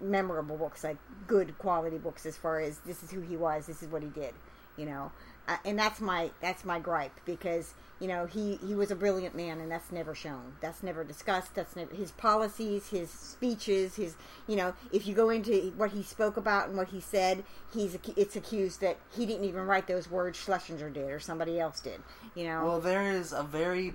memorable books, like good quality books, as far as this is who he was, this is what he did. You know, uh, and that's my that's my gripe because you know he he was a brilliant man, and that's never shown. That's never discussed. That's never his policies, his speeches, his you know. If you go into what he spoke about and what he said, he's it's accused that he didn't even write those words. Schlesinger did, or somebody else did. You know. Well, there is a very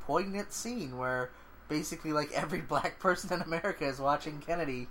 poignant scene where basically, like every black person in America is watching Kennedy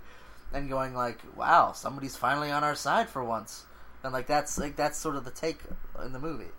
and going, like, "Wow, somebody's finally on our side for once," and like that's like that's sort of the take in the movie.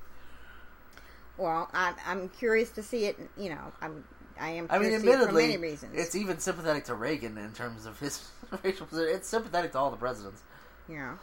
Well, I'm, I'm curious to see it. You know, I'm I am. I mean, see it for admittedly, many reasons. it's even sympathetic to Reagan in terms of his racial position. It's sympathetic to all the presidents. yeah.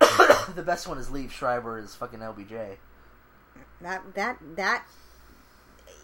the best one is Liev Schreiber is fucking LBJ. That that that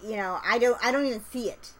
you know, I don't I don't even see it.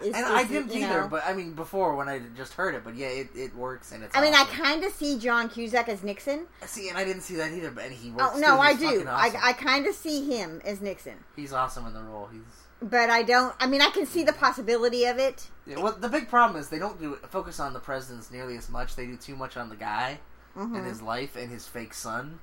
Is- And I is it, didn't either, know- but I mean, before when I just heard it, but yeah, it, it works and it's. I mean, I kind of see John Cusack as Nixon. see, and I didn't see that either, but and he works. Oh too. no, I He's do. awesome. I I kind of see him as Nixon, He's awesome in the role. He's but I don't. I mean, I can see the possibility of it. yeah, well. The big problem is they don't do focus on the presidents nearly as much. They do too much on the guy Mhm. and his life and his fake son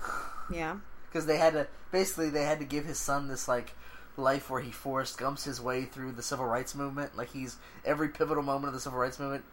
Yeah. because they had to basically they had to give his son this like life where he Forrest Gumps his way through the civil rights movement. Like he's every pivotal moment of the civil rights movement.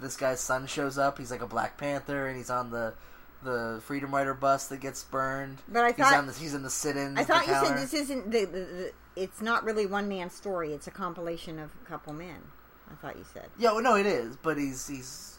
This guy's son shows up. He's like a Black Panther, and he's on the the Freedom Rider bus that gets burned. But I he's thought- on the, he's in the sit-ins. I thought you said this isn't the, the, the. It's not really one man's story. It's a compilation of a couple men. I thought you said. Yeah, well, no, it is, but he's he's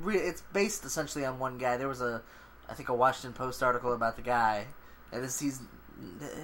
re- it's based essentially on one guy. There was a, I think, a Washington Post article about the guy, and this he's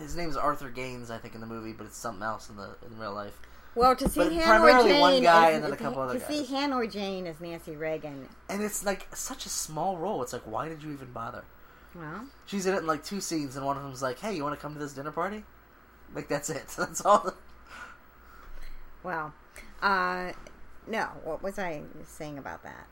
his name is Arthur Gaines, I think, in the movie, but it's something else in the in real life. Well, to see But Hanoi primarily Jane, one guy as, and then a couple other to see guys. Hanoi Jane as Nancy Reagan. and it's like such a small role. It's like, why did you even bother? Well, She's in it in like two scenes, and one of them's like, "Hey, you want to come to this dinner party?" Like that's it. That's all. The... well, uh, no. What was I saying about that?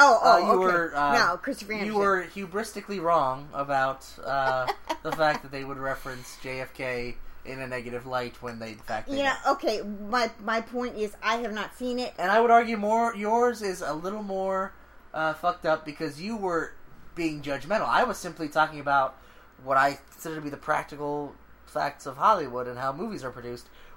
Oh, Uh, oh, you okay. were uh, no, Christopher Andersen. You were hubristically wrong about uh, the fact that they would reference JFK in a negative light when they in fact they You know, don't. okay. My my point is, I have not seen it. And I would argue more yours is a little more uh, fucked up because you were being judgmental. I was simply talking about what I consider to be the practical facts of Hollywood and how movies are produced,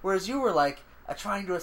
whereas you were like uh, trying to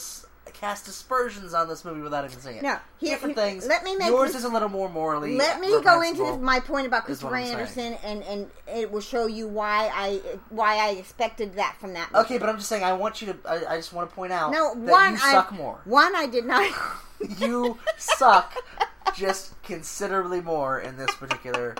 cast aspersions on this movie without even seeing it. No, here- different here- things. let me make yours this- is a little more morally. Let me go into reprehensible. my point about Christopher Andersen, and, and it will show you why I why I expected that from that. Movie. Okay, but I'm just saying. I want you to. I, I just want to point out no, that one you I suck more. one I did not. you suck just considerably more in this particular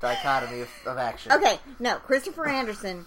dichotomy of, of action. Okay, no, Christopher Andersen,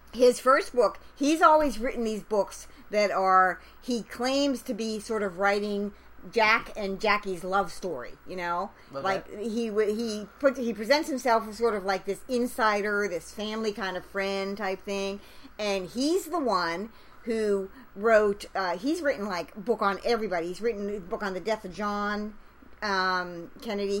his first book, he's always written these books that are, he claims to be sort of writing Jack and Jackie's love story, you know? Like he he puts he presents himself as sort of like this insider, this family kind of friend type thing, and he's the one who wrote uh, he's written like book on everybody. He's written a book on the death of John um, Kennedy.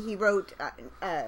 He wrote uh, uh,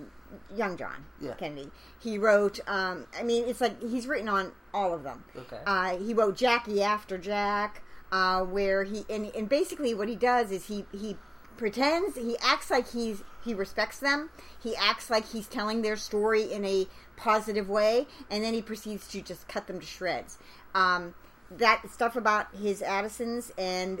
young John Yeah. Kennedy. He wrote. Um, I mean, it's like he's written on all of them. Okay. Uh, he wrote Jackie after Jack, uh, where he and, and basically what he does is he he pretends he acts like he's he respects them. He acts like he's telling their story in a positive way, and then he proceeds to just cut them to shreds. Um, that stuff about his Addison's and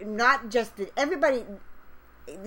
not just that everybody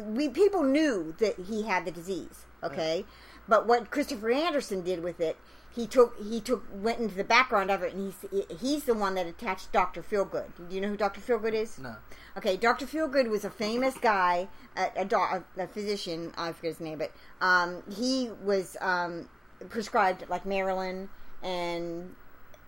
we people knew that he had the disease, okay? But what Christopher Andersen did with it, he took he took went into the background of it, and he's he's the one that attached Doctor Feelgood. Do you know who Doctor Feelgood is? No. Okay, Doctor Feelgood was a famous guy, a, a, a physician. I forget his name, but um, he was um, prescribed like Marilyn and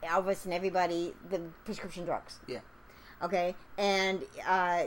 Elvis and everybody the prescription drugs. Yeah. Okay, and uh,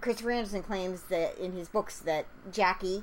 Christopher Andersen claims that in his books that Jackie,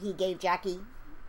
he gave Jackie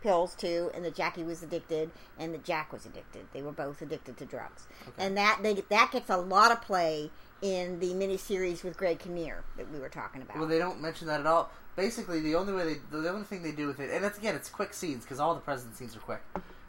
pills too, and that Jackie was addicted, and that Jack was addicted. They were both addicted to drugs, and that they, that gets a lot of play in the miniseries with Greg Kinnear that we were talking about. Well, they don't mention that at all. Basically, the only way they, the only thing they do with it, and it's, again, it's quick scenes because all the president scenes are quick.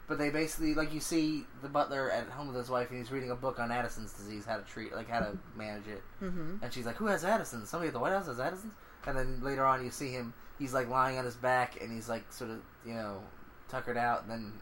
But they basically, like, you see the butler at home with his wife, and he's reading a book on Addison's disease, how to treat, like, how to manage it. Mhm. And she's like, "Who has Addison's? Somebody at the White House has Addison's." And then later on, you see him. He's like lying on his back, and he's like sort of, you know, tuckered out. And then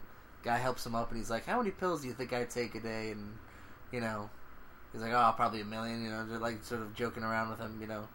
guy helps him up, and he's like, "How many pills do you think I take a day?" And you know, he's like, "Oh, probably a million. You know, just like sort of joking around with him. You know,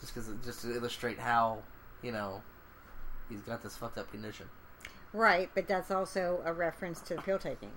just because just to illustrate how you know he's got this fucked up condition. right, but that's also a reference to pill taking.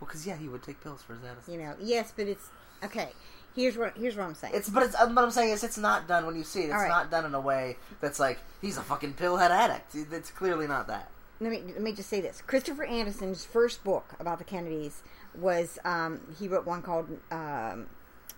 Well, because yeah, he would take pills for his Addison. You know, yes, but it's okay. Here's what here's what I'm saying. It's but it's uh, what I'm saying is it's not done when you see it. It's All right. not done in a way that's like he's a fucking pillhead addict. It's clearly not that. let me let me just say this. Christopher Andersen's first book about the Kennedys was um, he wrote one called um,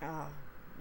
uh,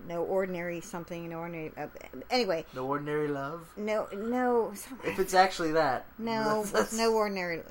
"No Ordinary Something." No ordinary. Uh, anyway, No ordinary love. no, no, If it's actually that, no, that's- that's- no ordinary.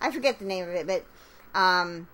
I forget the name of it, but um,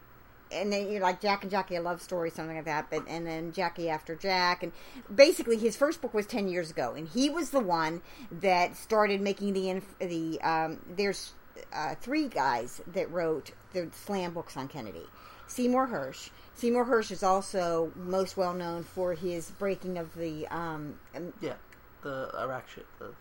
and then you're like Jack and Jackie, a love story, something like that. But and then Jackie after Jack, and basically his first book was ten years ago, and he was the one that started making the inf- the um, there's uh, three guys that wrote the slam books on Kennedy. Seymour Hersh. Seymour Hersh is also most well known for his breaking of the um, um, Yeah, the Iraq shit. The,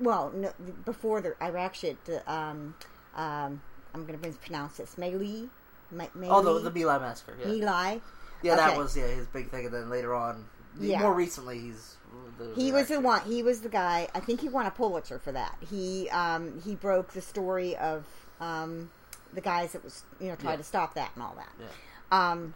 well, no, before the Iraq shit, the, um, um, I'm going to pronounce this. My Lai, My Lai, oh, the, the My Lai Massacre. Yeah, My Lai. yeah, that okay. was yeah his big thing, and then later on, Yeah. more recently, he's the, He was the one. He was the guy. I think he won a Pulitzer for that. He um, he broke the story of um, the guys that was you know tried Yeah. to stop that and all that. shit. Um,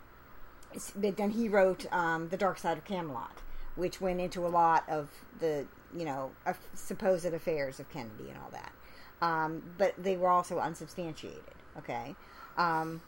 s- but then he wrote um, The Dark Side of Camelot, which went into a lot of the, you know, supposed affairs of Kennedy and all that. Um, but they were also unsubstantiated, okay? Um,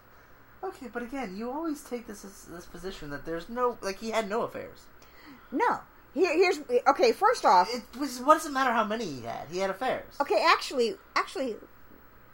Okay, but again, you always take this this position that there's no like he had no affairs. No. Here, here's okay. First off, It was, what does it matter how many he had? He had affairs. okay. Actually, actually,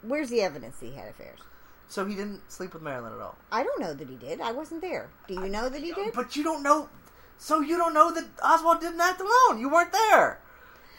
where's the evidence that he had affairs? So he didn't sleep with Marilyn at all. I don't know that he did. I wasn't there. Do you know that he did? But you don't know. So you don't know that Oswald didn't act alone. You weren't there.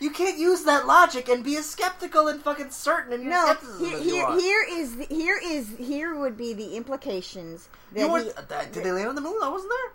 You can't use that logic and be as skeptical and fucking certain in your No. Here, you here, are. here is the, here is here would be the implications that You he, weren't, uh, did they land on the moon? I wasn't there.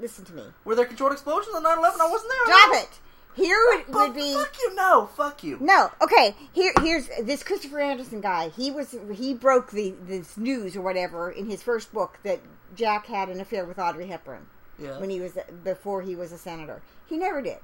listen to me. Were there controlled explosions on 9-11? I wasn't there. Stop it. Here would, But would be fuck you. No, fuck you. No, okay. Here, here's this Christopher Andersen guy. He was he broke the this news or whatever in his first book that Jack had an affair with Audrey Hepburn Yeah. when he was before he was a senator. He never did.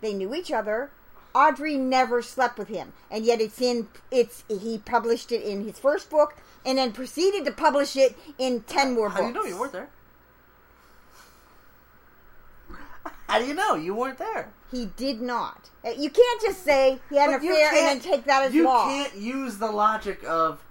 They knew each other. Audrey never slept with him, and yet it's in it's he published it in his first book, and then proceeded to publish it in ten more How books. do you know you weren't there? How do you know you weren't there? He did not. Uh, You can't just say he had an But you affair and then take that as you law. You can't use the logic of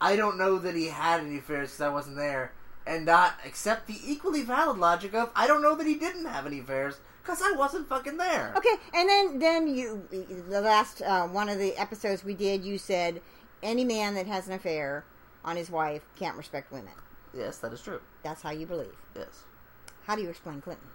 I don't know that he had any affairs because I wasn't there, and not accept the equally valid logic of I don't know that he didn't have any affairs because I wasn't fucking there. Okay, and then then you the last uh, one of the episodes we did, you said any man that has an affair on his wife can't respect women. Yes, that is true. That's how you believe. Yes, How do you explain Clinton?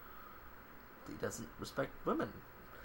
he doesn't respect women.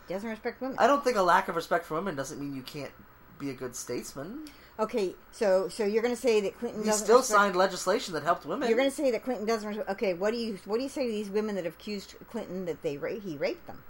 He doesn't respect women. I don't think a lack of respect for women doesn't mean you can't be a good statesman. Okay, so so you're going to say that Clinton He doesn't still respect- signed legislation that helped women. You're going to say that Clinton doesn't. res- Okay, what do you what do you say to these women that have accused Clinton that they ra- he raped them?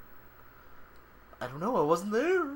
I don't know. I wasn't there.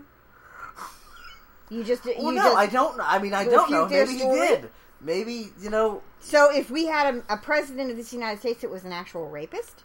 You just you Well, no, just, I don't know. I mean, I don't know. refute their Maybe he story? did. Maybe you know. So if we had a, a president of this United States that was an actual rapist,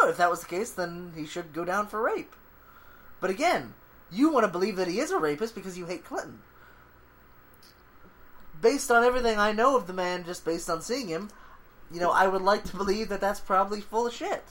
No, if that was the case, then he should go down for rape. But again, you want to believe that he is a rapist because you hate Clinton. Based on everything I know of the man, just based on seeing him, you know, I would like to believe that that's probably full of shit.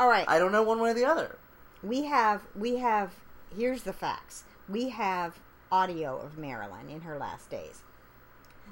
all right. I don't know one way or the other. we have we have here's the facts we have audio of marilyn in her last days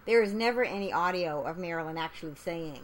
there is never any audio of marilyn actually saying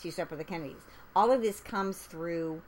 she slept with the kennedys all of this comes through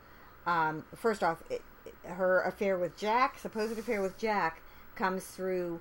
um, first off it, her affair with jack supposed affair with jack comes through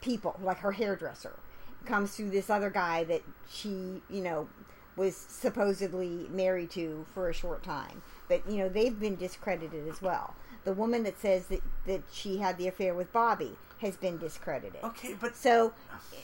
people like her hairdresser comes through this other guy that she you know was supposedly married to for a short time. But you know they've been discredited as well. The woman that says that, that she had the affair with bobby has been discredited. Okay, but so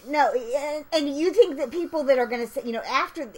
no and, and you think that people that are going to say you know after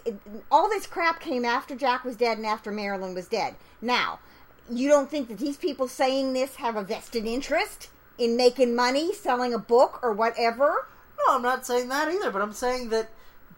all this crap came after jack was dead and after marilyn was dead. Now you don't think that these people saying this have a vested interest in making money selling a book or whatever no, I'm not saying that either. But I'm saying that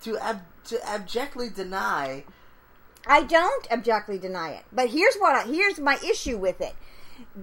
to ab- to abjectly deny I don't abjectly deny it. But here's what I, here's my issue with it.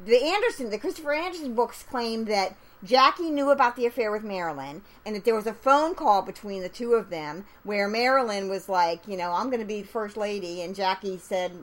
The Andersen, the Christopher Andersen books claim that Jackie knew about the affair with Marilyn and that there was a phone call between the two of them where Marilyn was like, you know, I'm going to be first lady and Jackie said,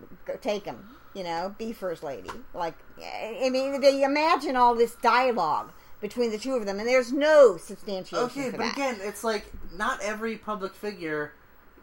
take him, you know, be first lady. Like I mean, they imagine all this dialogue between the two of them and there's no substantiation Okay, but that. again, it's like not every public figure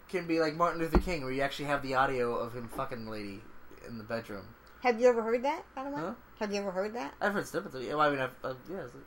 can be like Martin Luther King, where you actually have the audio of him fucking the lady in the bedroom. Have you ever heard that, by the way? Huh? Have you ever heard that? I've heard snippets of it. Well, I mean, I've, uh, yeah, it's like-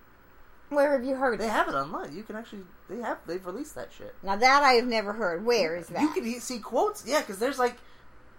Where have you heard it? they have it online. You can actually, they have, they've released that shit. Now that I have never heard. Where is that? You can see quotes, yeah, because there's like,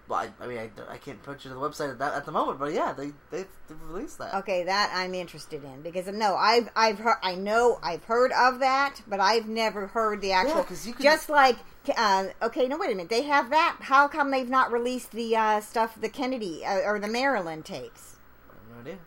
well, I, I mean, I, I can't put you to the website at that at the moment, but yeah, they they've, they've released that. okay, that I'm interested in because no, I've I've heard I know I've heard of that, but I've never heard the actual. 'cause you can- just like uh, okay, no wait a minute, they have that. How come they've not released the uh, stuff, the Kennedy uh, or the Marilyn tapes? I have no idea.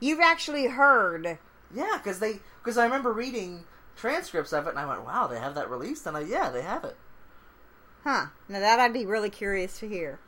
You've actually heard. Yeah, because they because I remember reading transcripts of it, and I went, wow, they have that released, and I yeah, they have it. Huh. Now that I'd be really curious to hear.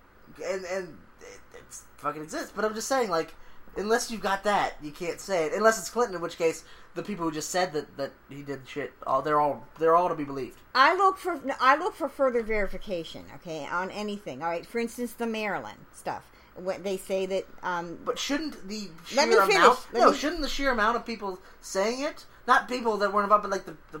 and and it, it's fucking exists. But I'm just saying, like, unless you've got that, you can't say it. Unless it's Clinton, in which case the people who just said that that he did shit, all they're all they're all to be believed. I look for I look for further verification, okay, on anything. All right, for instance, the Marilyn stuff. When they say that, um, But shouldn't the sheer Let me finish. amount? Let no, me- shouldn't the sheer amount of people saying it, not people that weren't involved, but like the the,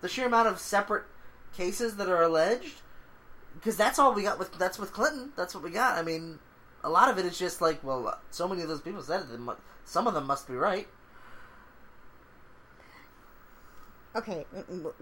The sheer amount of separate cases that are alleged, because that's all we got with that's with Clinton. That's what we got. I mean, a lot of it is just like, well, so many of those people said it. Some of them must be right. Okay,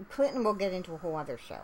Clinton will get into a whole other show.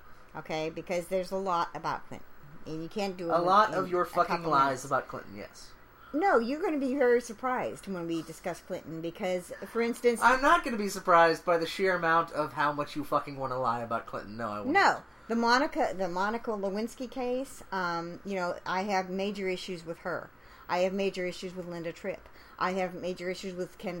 Okay, because there's a lot about Clinton, and you can't do it A lot of your fucking lies minutes. about Clinton. Yes, No, you're going to be very surprised when we discuss Clinton because, for instance, I'm not going to be surprised by the sheer amount of how much you fucking want to lie about Clinton. No, I won't. No, the Monica the Monica Lewinsky case. Um, you know, I have major issues with her. I have major issues with Linda Tripp. I have major issues with Ken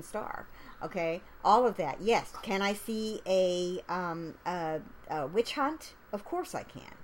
Starr. Okay, all of that. Yes. Can I see a um, a, a witch hunt? Of course I can.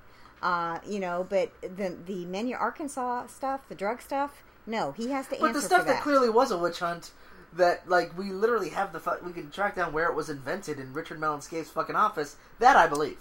Uh, you know, but the the Mena Arkansas stuff, the drug stuff. No, he has to But answer But the stuff that. that. clearly was a witch hunt, that like we literally have the fu- we can track down where it was invented in Richard Mellon Scaife's fucking office. That I believe.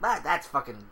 That that's fucking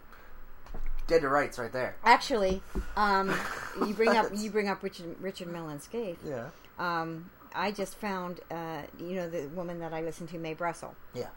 dead to rights right there. Actually, um, you bring up you bring up Richard Richard Mellon Scaife. Yeah. Um, I just found, uh, you know, the woman that I listened to, Mae Brussell, Yeah.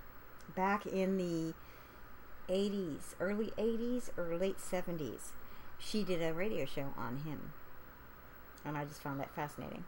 back in the 80s, early 80s or late 70s. She did a radio show on him. And I just found that fascinating.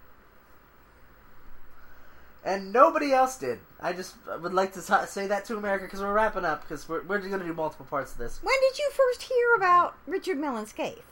And nobody else did. I just would like to say that to America because we're wrapping up because we're we're going to do multiple parts of this. When did you first hear about Richard Mellon Scaife?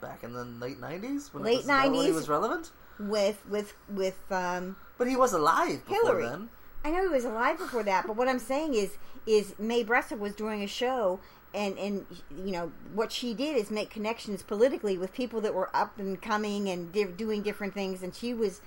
Back in the late nineties, when Late it was, when he 90s? was relevant. With, with, with, um, But he was alive before Hillary. then. I know he was alive before that, but what I'm saying is, is Mae Brussell was doing a show, and and you know what she did is make connections politically with people that were up and coming and di- doing different things, and she was,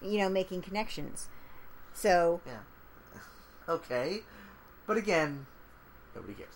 you know, making connections. So Yeah. Okay. But again, nobody cares.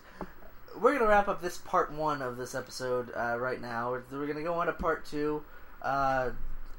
We're to wrap up this part one of this episode uh, right now. We're, to go on to part two. Uh,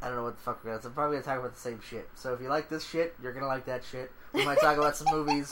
I don't know what the fuck we're going to... I'm probably to talk about the same shit. So if you like this shit, you're to like that shit. We might talk about some movies.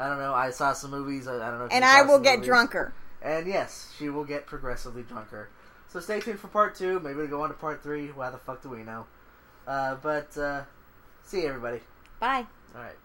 I don't know. I saw some movies. I, I don't know. If and I will get movies. drunker. And yes, she will get progressively drunker. So stay tuned for part two. Maybe we'll go on to part three. Why the fuck do we know? Uh, but uh, see you, everybody. Bye. All right.